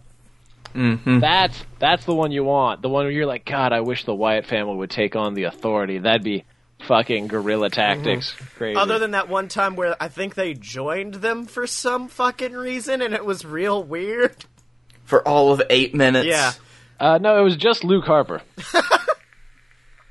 Mhm. That's that's the one you want. The one where you're like, God, I wish the Wyatt family would take on the authority. That'd be fucking guerrilla tactics. Crazy. Other than that one time where I think they joined them for some fucking reason and it was real weird. For all of eight minutes. Yeah. uh, no, it was just Luke Harper.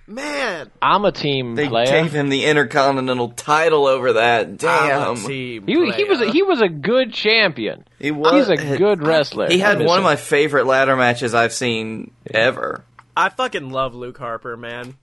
Man. I'm a team They player. gave him the Intercontinental title over that. Damn. I'm a team he, he was a, he was a good champion. He was. He's a good wrestler. He had one of my favorite ladder matches I've seen ever. I fucking love Luke Harper, man.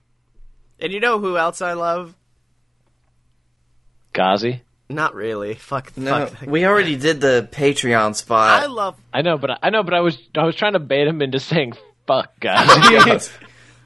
And you know who else I love? Gazi. Not really. Fuck. No, fuck. we already did the Patreon spot. I love. I know, but I, I know, but I was I was trying to bait him into saying fuck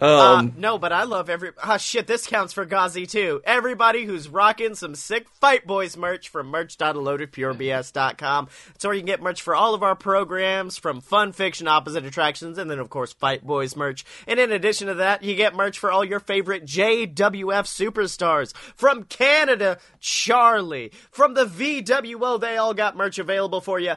Ghazi. Uh, um, no, but I love every. Ah, shit, this counts for Gazi too. Everybody who's rocking some sick Fight Boys merch from merch.loadedpurebs.com. It's where you can get merch for all of our programs, from Fun Fiction, Opposite Attractions, and then, of course, Fight Boys merch. And in addition to that, you get merch for all your favorite JWF superstars. From Canada, Charlie. From the VWO, they all got merch available for you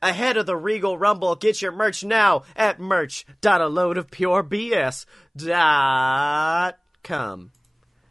ahead of the Regal Rumble. Get your merch now at merch.aloadofpurebs.com.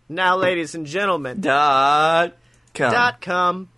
Now, ladies and gentlemen, dot com. dot com.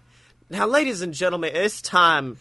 Now, ladies and gentlemen, it's time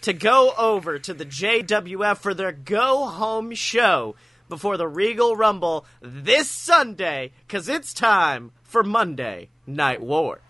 to go over to the JWF for their go home show before the Regal Rumble this Sunday, because it's time for Monday Night War.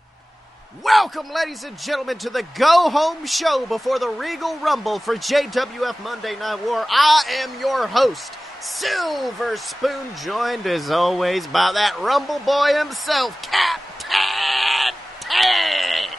Welcome, ladies and gentlemen, to the go home show before the Regal Rumble for JWF Monday Night War. I am your host, Silver Spoon, joined as always by that Rumble boy himself, Captain Tibbs.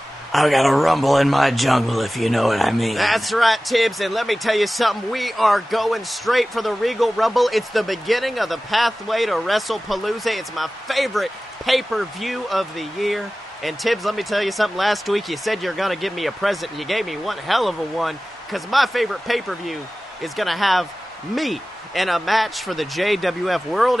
I got a rumble in my jungle, if you know what I mean. That's right, Tibbs, and let me tell you something. We are going straight for the Regal Rumble. It's the beginning of the pathway to WrestlePalooza. It's my favorite pay per view of the year. And Tibbs, let me tell you something. Last week you said you're going to give me a present, and you gave me one hell of a one, because my favorite pay per view is going to have me in a match for the JWF World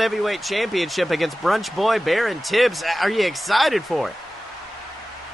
Heavyweight Championship against Brunch Boy Baron Tibbs. Are you excited for it?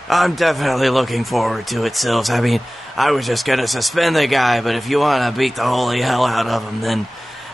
I'm definitely looking forward to it, Sills. I mean, I was just gonna suspend the guy, but if you want to beat the holy hell out of him, then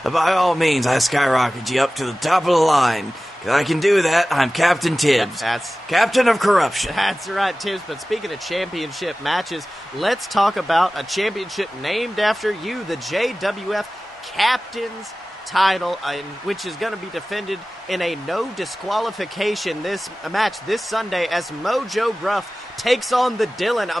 by all means, I skyrocket you up to the top of the line. 'Cause I can do that. I'm Captain Tibbs, That's Captain of Corruption. That's right, Tibbs. But speaking of championship matches, let's talk about a championship named after you, the JWF Captain's title, uh, which is going to be defended in a no disqualification this match this Sunday as Mojo Gruff takes on the Dylan, a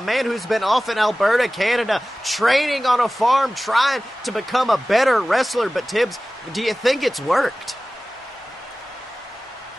man who's been off in Alberta, Canada, training on a farm, trying to become a better wrestler. But Tibbs, do you think it's worked?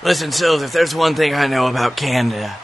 Listen, Sills, if there's one thing I know about Canada,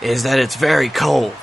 is that it's very cold.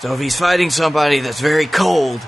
So if he's fighting somebody that's very cold,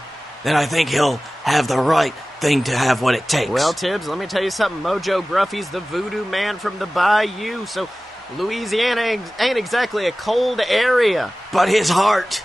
then I think he'll have the right thing to have what it takes. Well, Tibbs, let me tell you something. Mojo Gruffy's the voodoo man from the bayou, so Louisiana ain't- exactly a cold area. but his heart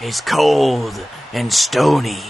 is cold and stony,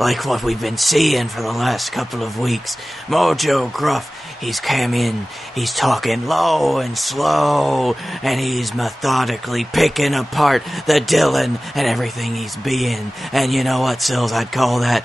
like what we've been seeing for the last couple of weeks. Mojo Gruff, he's come in, he's talking low and slow, and he's methodically picking apart the Dylan and everything he's being. And you know what, Sills? I'd call that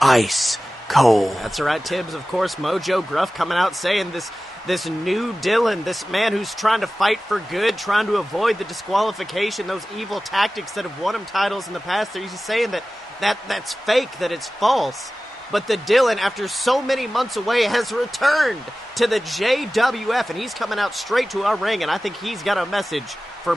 ice cold. That's right, Tibbs. Of course, Mojo Gruff coming out saying this this new Dylan, this man who's trying to fight for good, trying to avoid the disqualification, those evil tactics that have won him titles in the past. They're just saying that, that that's fake, that it's false. But the Dylan, after so many months away, has returned to the JWF, and he's coming out straight to our ring, and I think he's got a message for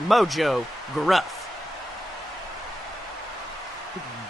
Mojo Gruff.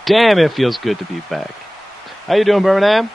Damn, it feels good to be back. How you doing, Birmingham?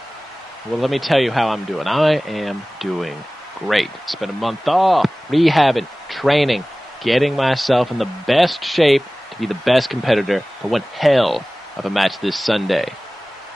Well, let me tell you how I'm doing. I am doing great. Spent a month off, rehabbing, training, getting myself in the best shape to be the best competitor for one hell of a match this Sunday.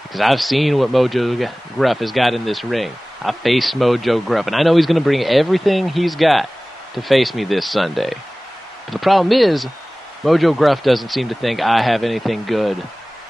Because I've seen what Mojo Gruff has got in this ring. I faced Mojo Gruff, and I know he's going to bring everything he's got to face me this Sunday. But the problem is, Mojo Gruff doesn't seem to think I have anything good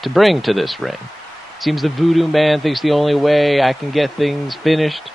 to bring to this ring. Seems the voodoo man thinks the only way I can get things finished is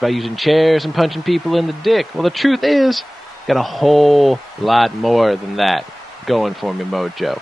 by using chairs and punching people in the dick. Well, the truth is, got a whole lot more than that going for me, Mojo.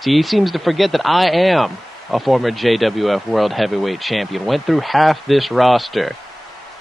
See, he seems to forget that I am a former JWF World Heavyweight Champion. Went through half this roster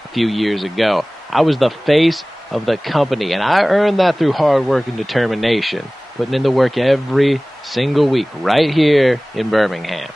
a few years ago. I was the face of the company, and I earned that through hard work and determination, putting in the work every single week right here in Birmingham.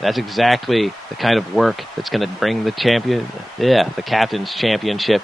That's exactly the kind of work that's going to bring the champion, yeah, the captain's championship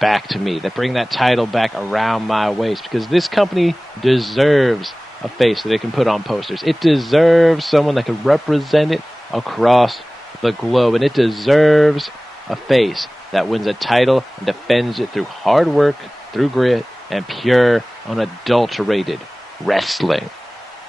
back to me, that bring that title back around my waist because this company deserves a face that it can put on posters. It deserves someone that can represent it across the globe, and it deserves a face that wins a title and defends it through hard work, through grit, and pure, unadulterated wrestling.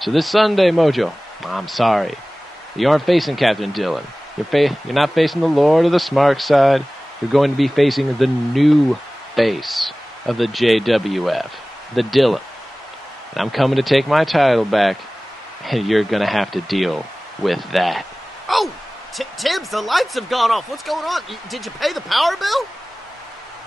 So this Sunday, Mojo, I'm sorry, you aren't facing Captain Dylan. You're fa- you're not facing the Lord of the Smart Side. You're going to be facing the new face of the JWF, the Dylan. And I'm coming to take my title back, and you're going to have to deal with that. Oh, T- Tibbs, the lights have gone off. What's going on? Y- Did you pay the power bill?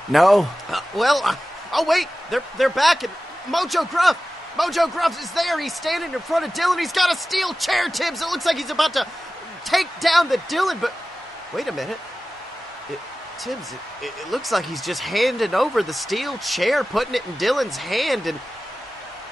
No. Uh, well, uh, oh wait, they're they're back, and Mojo Gruff, Mojo Gruff is there. He's standing in front of Dylan. He's got a steel chair, Tibbs. It looks like he's about to take down the Dylan. But wait a minute, it, Tibbs, it, it, looks like he's just handing over the steel chair, putting it in Dylan's hand, and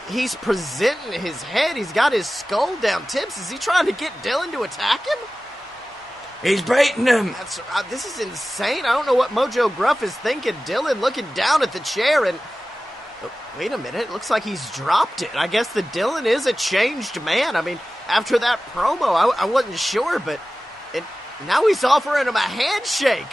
he's presenting his head. He's got his skull down. Tibbs, is he trying to get Dylan to attack him? He's baiting him. That's uh, this is insane. I don't know what Mojo Gruff is thinking. Dylan looking down at the chair and wait a minute. It looks like he's dropped it. I guess the Dylan is a changed man. I mean, after that promo, I, I wasn't sure, but it, now he's offering him a handshake.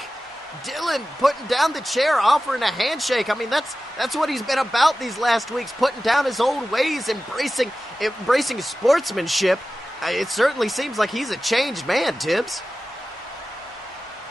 Dylan putting down the chair, offering a handshake. I mean, that's that's what he's been about these last weeks, putting down his old ways, embracing embracing sportsmanship. It certainly seems like he's a changed man, Tibbs.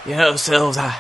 You know, Sills, I,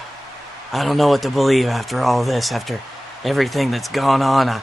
I don't know what to believe after all this, after everything that's gone on. I,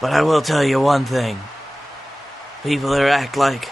but I will tell you one thing. People that act like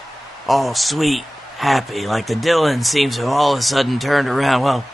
all sweet, happy, like the Dylan seems to have all of a sudden turned around. Well,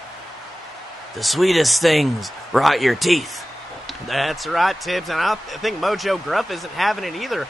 the sweetest things rot your teeth. That's right, Tibbs, and I think Mojo Gruff isn't having it either.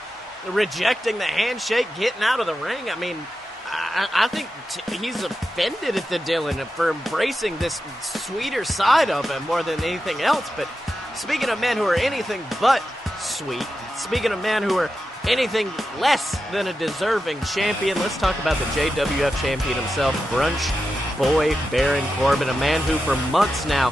Rejecting the handshake, getting out of the ring. I mean, I, I think t- he's offended at the Dylan for embracing this sweeter side of him more than anything else. But speaking of men who are anything but sweet, speaking of men who are anything less than a deserving champion, let's talk about the JWF champion himself, Brunch Boy Baron Corbin, a man who for months now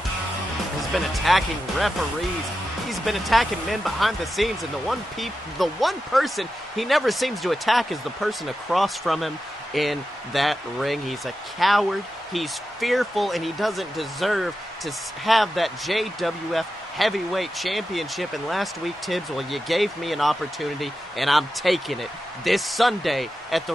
has been attacking referees. He's been attacking men behind the scenes, and the one peop- the one person he never seems to attack is the person across from him in that ring. He's a coward. He's fearful, and he doesn't deserve to have that JWF Heavyweight Championship. And last week, Tibbs, well, you gave me an opportunity, and I'm taking it this Sunday at the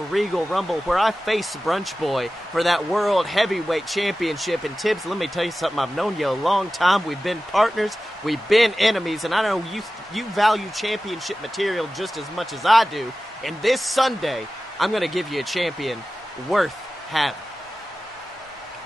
Regal Rumble, where I face Brunch Boy for that World Heavyweight Championship. And Tibbs, let me tell you something. I've known you a long time. We've been partners. We've been enemies, and I know you you value championship material just as much as I do. And this Sunday, I'm going to give you a champion worth having.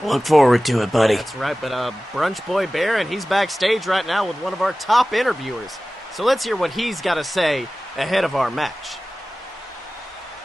Look forward to it, buddy. That's right, but uh, Brunch Boy Baron, he's backstage right now with one of our top interviewers. So let's hear what he's got to say ahead of our match.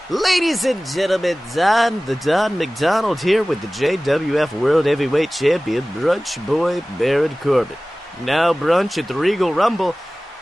Ladies and gentlemen, Don, the Don McDonald here with the JWF World Heavyweight Champion, Brunch Boy Baron Corbin. Now, Brunch, at the Regal Rumble,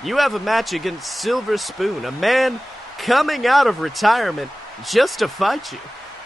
you have a match against Silver Spoon, a man coming out of retirement just to fight you.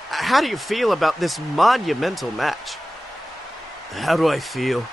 How do you feel about this monumental match? How do I feel?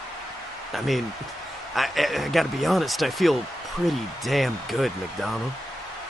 I mean, I, I, I gotta be honest, I feel pretty damn good, McDonald.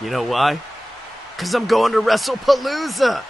You know why? Because I'm going to WrestlePalooza!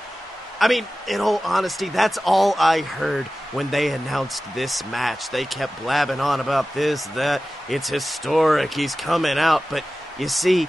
I mean, in all honesty, that's all I heard when they announced this match. They kept blabbing on about this, that. It's historic, he's coming out. But you see,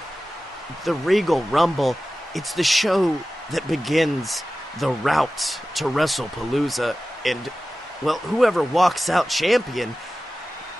the Regal Rumble, it's the show that begins the route to WrestlePalooza. And, well, whoever walks out champion,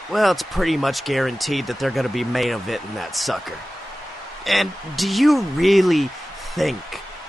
well, it's pretty much guaranteed that they're going to be main eventing that sucker. And do you really think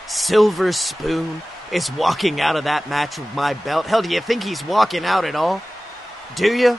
Silver Spoon is walking out of that match with my belt? Hell, do you think he's walking out at all? Do you?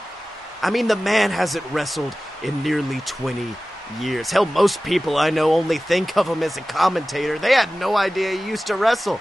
I mean, the man hasn't wrestled in nearly 20 years. Hell, most people I know only think of him as a commentator. They had no idea he used to wrestle.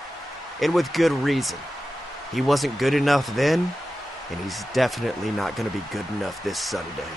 And with good reason. He wasn't good enough then, and he's definitely not going to be good enough this Sunday.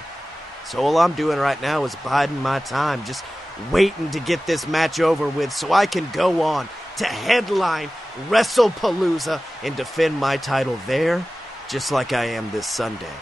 So all I'm doing right now is biding my time, just waiting to get this match over with so I can go on to headline WrestlePalooza and defend my title there, just like I am this Sunday.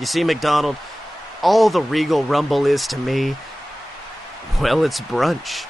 You see, McDonald, all the Regal Rumble is to me, well, it's brunch.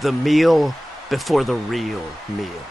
The meal before the real meal.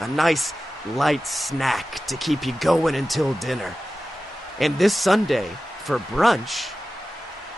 A nice light snack to keep you going until dinner. And this Sunday, for brunch,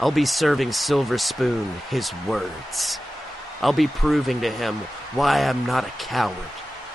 I'll be serving Silver Spoon his words. I'll be proving to him why I'm not a coward,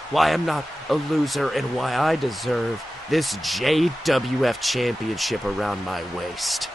why I'm not a loser, and why I deserve this JWF championship around my waist.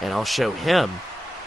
And I'll show him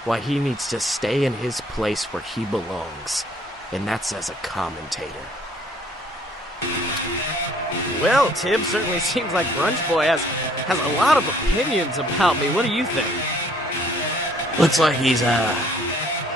why he needs to stay in his place where he belongs, and that's as a commentator. Well, Tim certainly seems like Brunch Boy has has a lot of opinions about me. What do you think? Looks like he's uh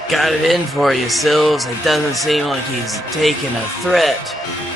got it in for you, Sills. It doesn't seem like he's taking a threat,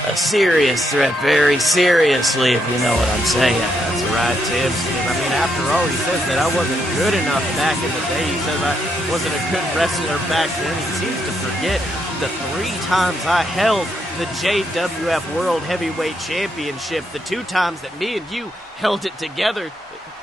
a serious threat, very seriously, if you know what I'm saying. That's right, Tim. I mean, after all, he says that I wasn't good enough back in the day. He says I wasn't a good wrestler back then. He seems to forget the three times I held the JWF World Heavyweight Championship, the two times that me and you held it together,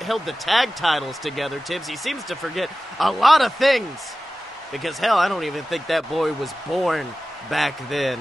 held the tag titles together, Tibbs. He seems to forget a lot of things. Because hell, I don't even think that boy was born back then.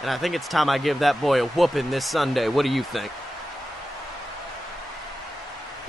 And I think it's time I give that boy a whooping this Sunday. What do you think?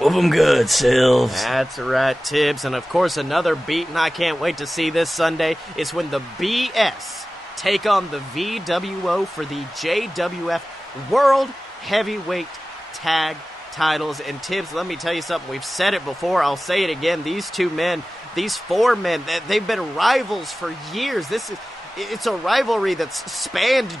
Whoop 'em good, Sills. That's right, Tibbs. And of course, another beating I can't wait to see this Sunday is when the BS take on the VWO for the JWF World Heavyweight Tag titles. And Tibbs, let me tell you something. We've said it before. I'll say it again. These two men, these four men, they've been rivals for years. This is it's a rivalry that's spanned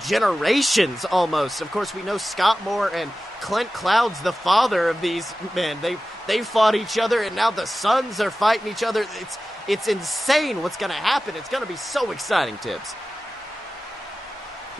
generations almost. Of course, we know Scott Moore and Clint Cloud's the father of these men. They they fought each other, and now the sons are fighting each other. It's it's insane what's going to happen. It's going to be so exciting, Tibbs.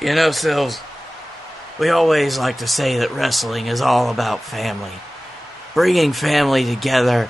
You know, Sills, we always like to say that wrestling is all about family, bringing family together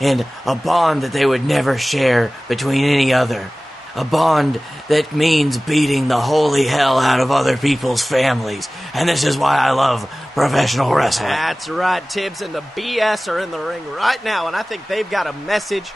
in a bond that they would never share between any other. A bond that means beating the holy hell out of other people's families. And this is why I love professional wrestling. That's right, Tibbs, and the BS are in the ring right now, and I think they've got a message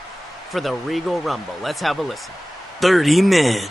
for the Regal Rumble. Let's have a listen. 30 men,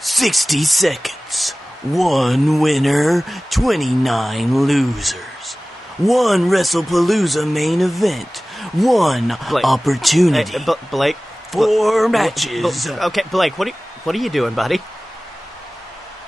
60 seconds, one winner, 29 losers. One WrestlePalooza main event, one Blake. opportunity. Eh, eh, hey, B- Blake. Four Bl- matches. Bl- okay, Blake, what are, you, what are you doing, buddy?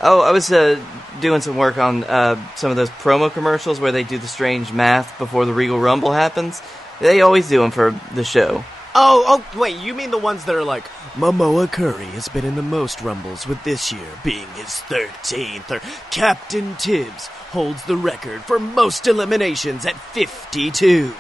Oh, I was uh, doing some work on uh, some of those promo commercials where they do the strange math before the Regal Rumble happens. They always do them for the show. Oh, oh, wait, you mean the ones that are like, Momoa Curry has been in the most rumbles, with this year being his 13th, or Captain Tibbs holds the record for most eliminations at 52.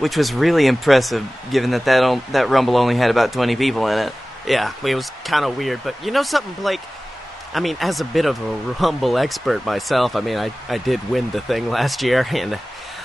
Which was really impressive, given that that, on- that Rumble only had about 20 people in it. Yeah, it was kind of weird, but you know something, Blake? I mean, as a bit of a Rumble expert myself, I mean, I, I did win the thing last year, and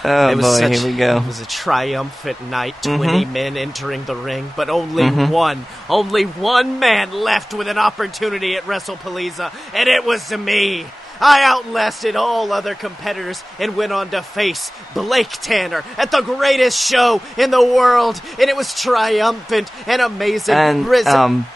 Oh it was boy, such, here we go. It was a triumphant night, mm-hmm. 20 men entering the ring, but only mm-hmm. one, only one man left with an opportunity at WrestlePalooza, and it was me. I outlasted all other competitors and went on to face Blake Tanner at the greatest show in the world, and it was triumphant and amazing. And, Riz- um,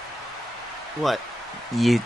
what? you.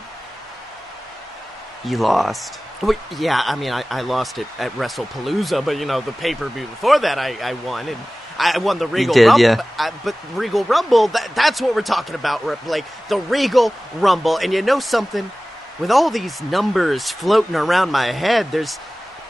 You lost. Well, yeah, I mean, I, I lost it at WrestlePalooza, but you know, the pay per view before that, I, I won, and I won the Regal did, Rumble. yeah. I, but Regal Rumble, that, that's what we're talking about, Rip Blake. The Regal Rumble, and you know something? With all these numbers floating around my head, there's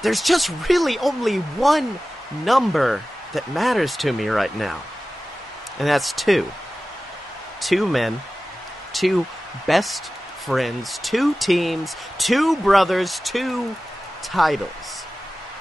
there's just really only one number that matters to me right now, and that's two. Two men, two best friends, two teams, two brothers, two titles.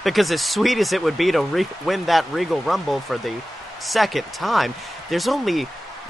Because as sweet as it would be to re- win that Regal Rumble for the second time, there's only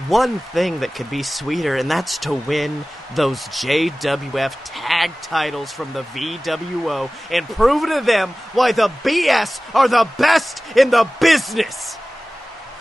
one thing that could be sweeter, and that's to win those JWF tag titles from the VWO and prove to them why the BS are the best in the business.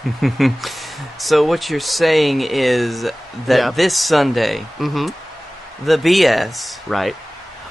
So what you're saying is that Yeah. this Sunday, Mm-hmm. the BS Right.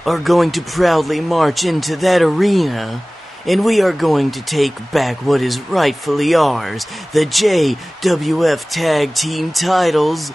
are going to proudly march into that arena, and we are going to take back what is rightfully ours, the JWF Tag Team titles.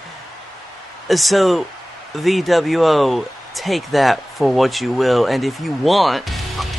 So, VWO, take that for what you will, and if you want,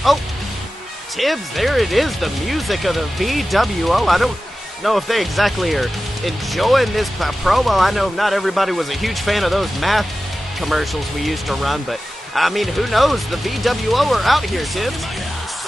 Oh, Tibbs, there it is, the music of the VWO. I don't know if they exactly are enjoying this promo. I know not everybody was a huge fan of those math commercials we used to run, but I mean, who knows? The VWO are out here, Tibbs.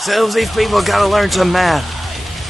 sells these people gotta learn some math.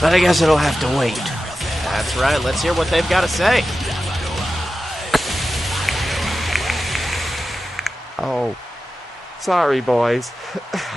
But I guess it'll have to wait. That's right. Let's hear what they've got to say. Oh, sorry, boys.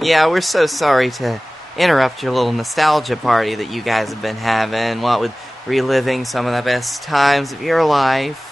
Yeah, we're so sorry to interrupt your little nostalgia party that you guys have been having, what with reliving some of the best times of your life.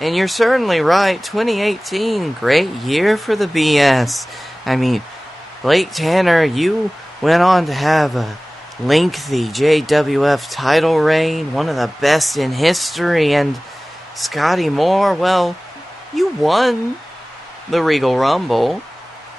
And you're certainly right, 2018, great year for the BS. I mean, Blake Tanner, you went on to have a lengthy JWF title reign, one of the best in history, and Scotty Moore, well, you won the Regal Rumble.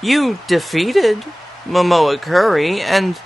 You defeated Momoa Curry, and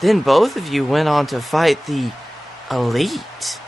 then both of you went on to fight the Elite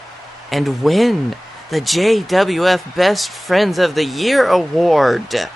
and win the JWF Best Friends of the Year award.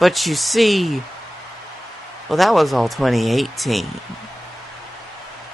But you see, well, that was all 2018.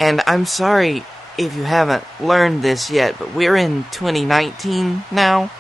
And I'm sorry if you haven't learned this yet, but we're in 2019 now,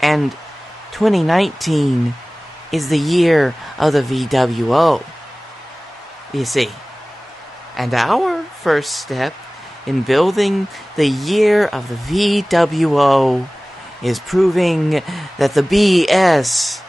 and 2019 is the year of the VWO. You see. And our first step in building the year of the VWO is proving that the BS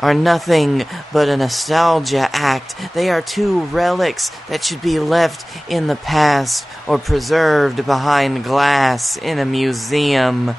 are nothing but a nostalgia act. They are two relics that should be left in the past or preserved behind glass in a museum.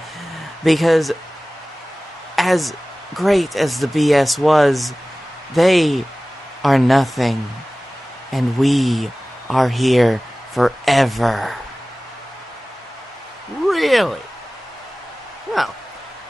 Because as great as the BS was, they are nothing. And we are here forever. Really?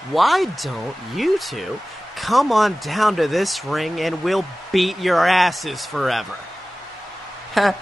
Why don't you two come on down to this ring and we'll beat your asses forever?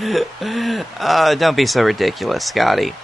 Uh, don't be so ridiculous, Scotty.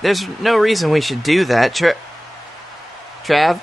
There's no reason we should do that. Tra- Trav?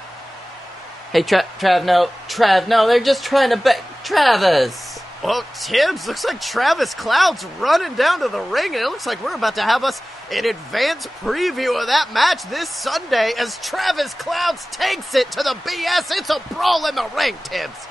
Hey, Tra- Trav, no. Trav, no, they're just trying to bet. Travis! Well, Tibbs, looks like Travis Cloud's running down to the ring, and it looks like we're about to have us an advance preview of that match this Sunday as Travis Clouds takes it to the BS. It's a brawl in the ring, Tibbs.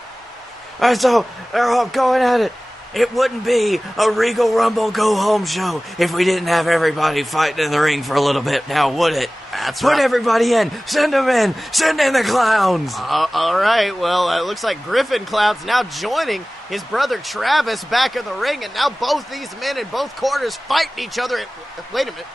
Alright, so they're all going at it. It wouldn't be a Regal Rumble go home show if we didn't have everybody fighting in the ring for a little bit now, would it? That's right. Put right. everybody in. Send them in. Send in the clowns. Uh, all right, well, uh, it looks like Griffin Cloud's now joining his brother Travis back in the ring, and now both these men in both corners fighting each other. Wait a minute.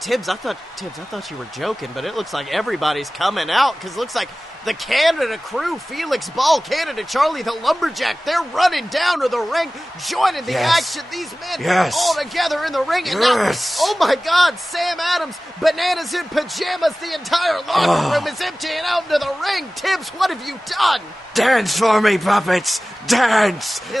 Tibbs, I thought Tibbs, I thought you were joking, but it looks like everybody's coming out because it looks like the Canada crew, Felix Ball, Canada Charlie, the lumberjack, they're running down to the ring, joining the Yes. action. These men Yes. all together in the ring, and Yes. now, oh my God, Sam Adams, bananas in pajamas, the entire locker room is emptying out into the ring. Tibbs, what have you done? Dance for me, puppets. Dance. It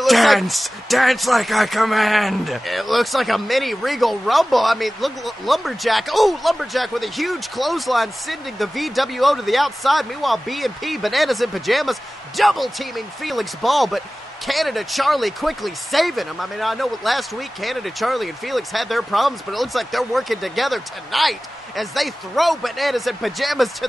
looks Dance. Dance like I command. It looks like a mini Regal Rumble. I mean, look, Lumberjack. Oh, Lumberjack with a huge clothesline sending the VWO to the outside. Meanwhile, B&P, Bananas in Pajamas, double teaming Felix Ball, but Canada Charlie quickly saving him. I mean, I know last week Canada Charlie and Felix had their problems, but it looks like they're working together tonight as they throw Bananas in Pajamas to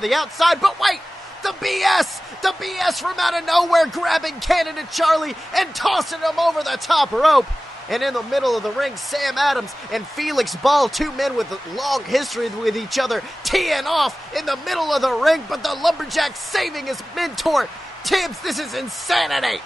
the outside. But wait! The BS! The BS from out of nowhere grabbing Canada Charlie and tossing him over the top rope. And in the middle of the ring, Sam Adams and Felix Ball, two men with a long history with each other, teeing off in the middle of the ring, but the Lumberjack saving his mentor. Tibbs, this is insanity!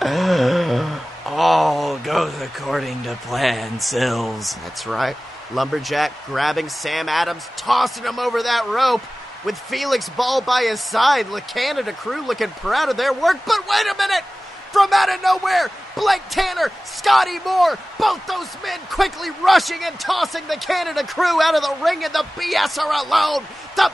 All goes according to plan, Sills. That's right. Lumberjack grabbing Sam Adams, tossing him over that rope. With Felix Ball by his side, the Canada crew looking proud of their work. But wait a minute! From out of nowhere, Blake Tanner, Scotty Moore, both those men quickly rushing and tossing the Canada crew out of the ring, and the BS are alone. The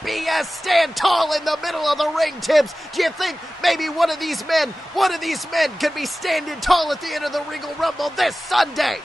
BS stand tall in the middle of the ring, Tibbs. Do you think maybe one of these men, one of these men could be standing tall at the end of the Regal Rumble this Sunday?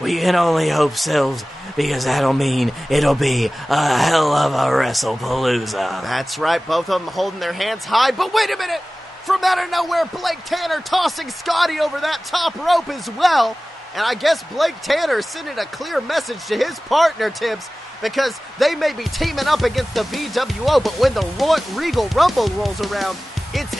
We can only hope, Sills, because that'll mean it'll be a hell of a WrestlePalooza. That's right, both of them holding their hands high. But wait a minute! From out of nowhere, Blake Tanner tossing Scotty over that top rope as well. And I guess Blake Tanner sending a clear message to his partner, Tibbs, because they may be teaming up against the VWO, but when the Roy- Regal Rumble rolls around, it's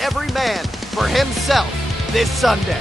every man for himself this Sunday.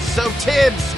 So, Tibbs,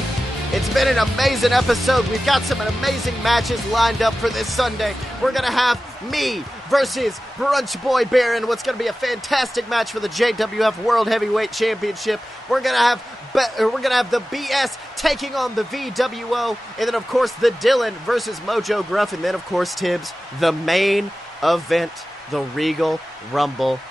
it's been an amazing episode. We've got some amazing matches lined up for this Sunday. We're going to have me versus Brunch Boy Baron. What's going to be a fantastic match for the JWF World Heavyweight Championship. We're going to have be- uh, we're going to have the BS taking on the VWO, and then of course the Dylan versus Mojo Gruff, and then of course Tibbs, the main event, the Regal Rumble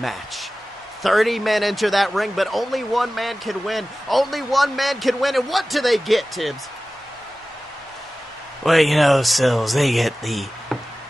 match. 30 men enter that ring, but only one man can win. Only one man can win, and what do they get, Tibbs? Well, you know, Sills, they get the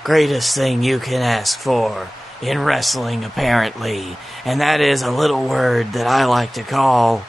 greatest thing you can ask for in wrestling, apparently, and that is a little word that I like to call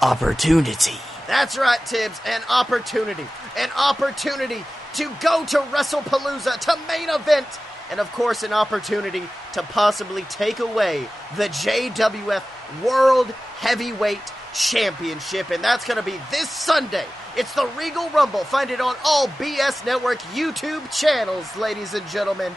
opportunity. That's right, Tibbs. An opportunity. An opportunity to go to WrestlePalooza to main event. And of course, an opportunity to possibly take away the JWF World Heavyweight Championship. And that's going to be this Sunday. It's the Regal Rumble. Find it on all BS Network YouTube channels, ladies and gentlemen.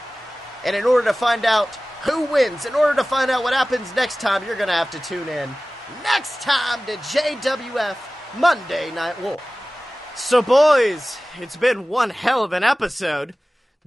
And in order to find out who wins, in order to find out what happens next time, you're going to have to tune in next time to JWF Monday Night War. So, boys, it's been one hell of an episode.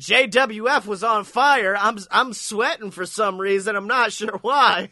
JWF was on fire. I'm I'm sweating for some reason. I'm not sure why.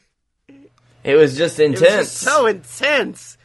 It was just It was intense. just so intense.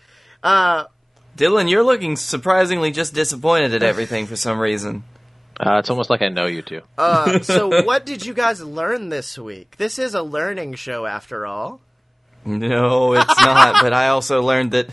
Uh, Dylan, you're looking surprisingly just disappointed at everything for some reason. Uh, it's almost like I know you two. uh, so, what did you guys learn this week? This is a learning show, after all. No, it's not. but I also learned that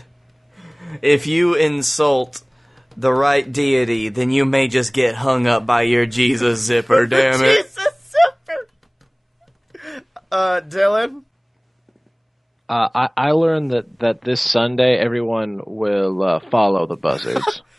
if you insult the right deity, then you may just get hung up by your Jesus zipper. Damn it! Jesus zipper. Uh, Dylan. Uh, I, I learned that, that this Sunday everyone will uh, follow the buzzards.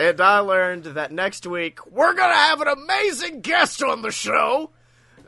And I learned that next week we're gonna have an amazing guest on the show.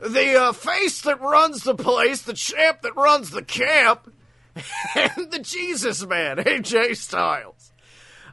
The uh, face that runs the place, the champ that runs the camp, and the Jesus man, AJ Styles.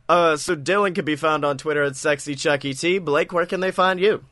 Uh, so Dylan can be found on Twitter at Sexy Chuckie T. Blake, where can they find you?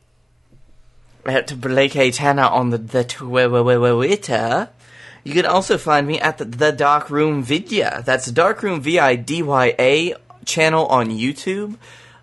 At Blake A. Tanner on the, the Twitter. You can also find me at the, the Dark Room Vidya. That's the Darkroom V I D Y A channel on YouTube.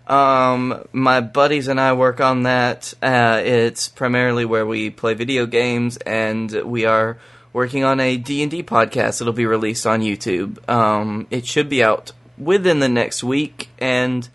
Um, my buddies and I work on that. Uh, it's primarily where we play video games, and we are working on a D&D podcast that'll be released on YouTube. Um, it should be out within the next week, and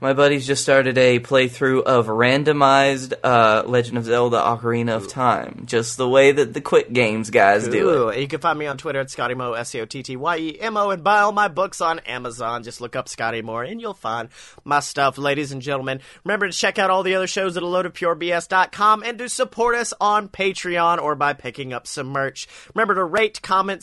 my buddies just started a playthrough of randomized uh, Legend of Zelda Ocarina of Time, just the way that the quick games guys do it. Ooh, and you can find me on Twitter at Scotty Mo, S C O T T Y E M O, and buy all my books on Amazon. Just look up Scotty Moore and you'll find my stuff, ladies and gentlemen. Remember to check out all the other shows at loadofpurebs.com and to support us on Patreon or by picking up some merch. Remember to rate, comment,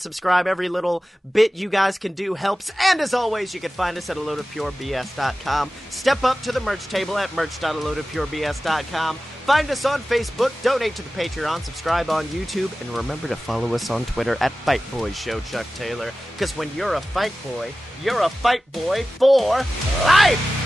subscribe. Every little bit you guys can do helps. And as always, you can find us at loadofpurebs.com. Step up to the merch table at merch.loadofpurebs.com. Find us on Facebook, donate to the Patreon, subscribe on YouTube, and remember to follow us on Twitter at Fight Boy Show Chuck Taylor. Because when you're a fight boy, you're a fight boy for life!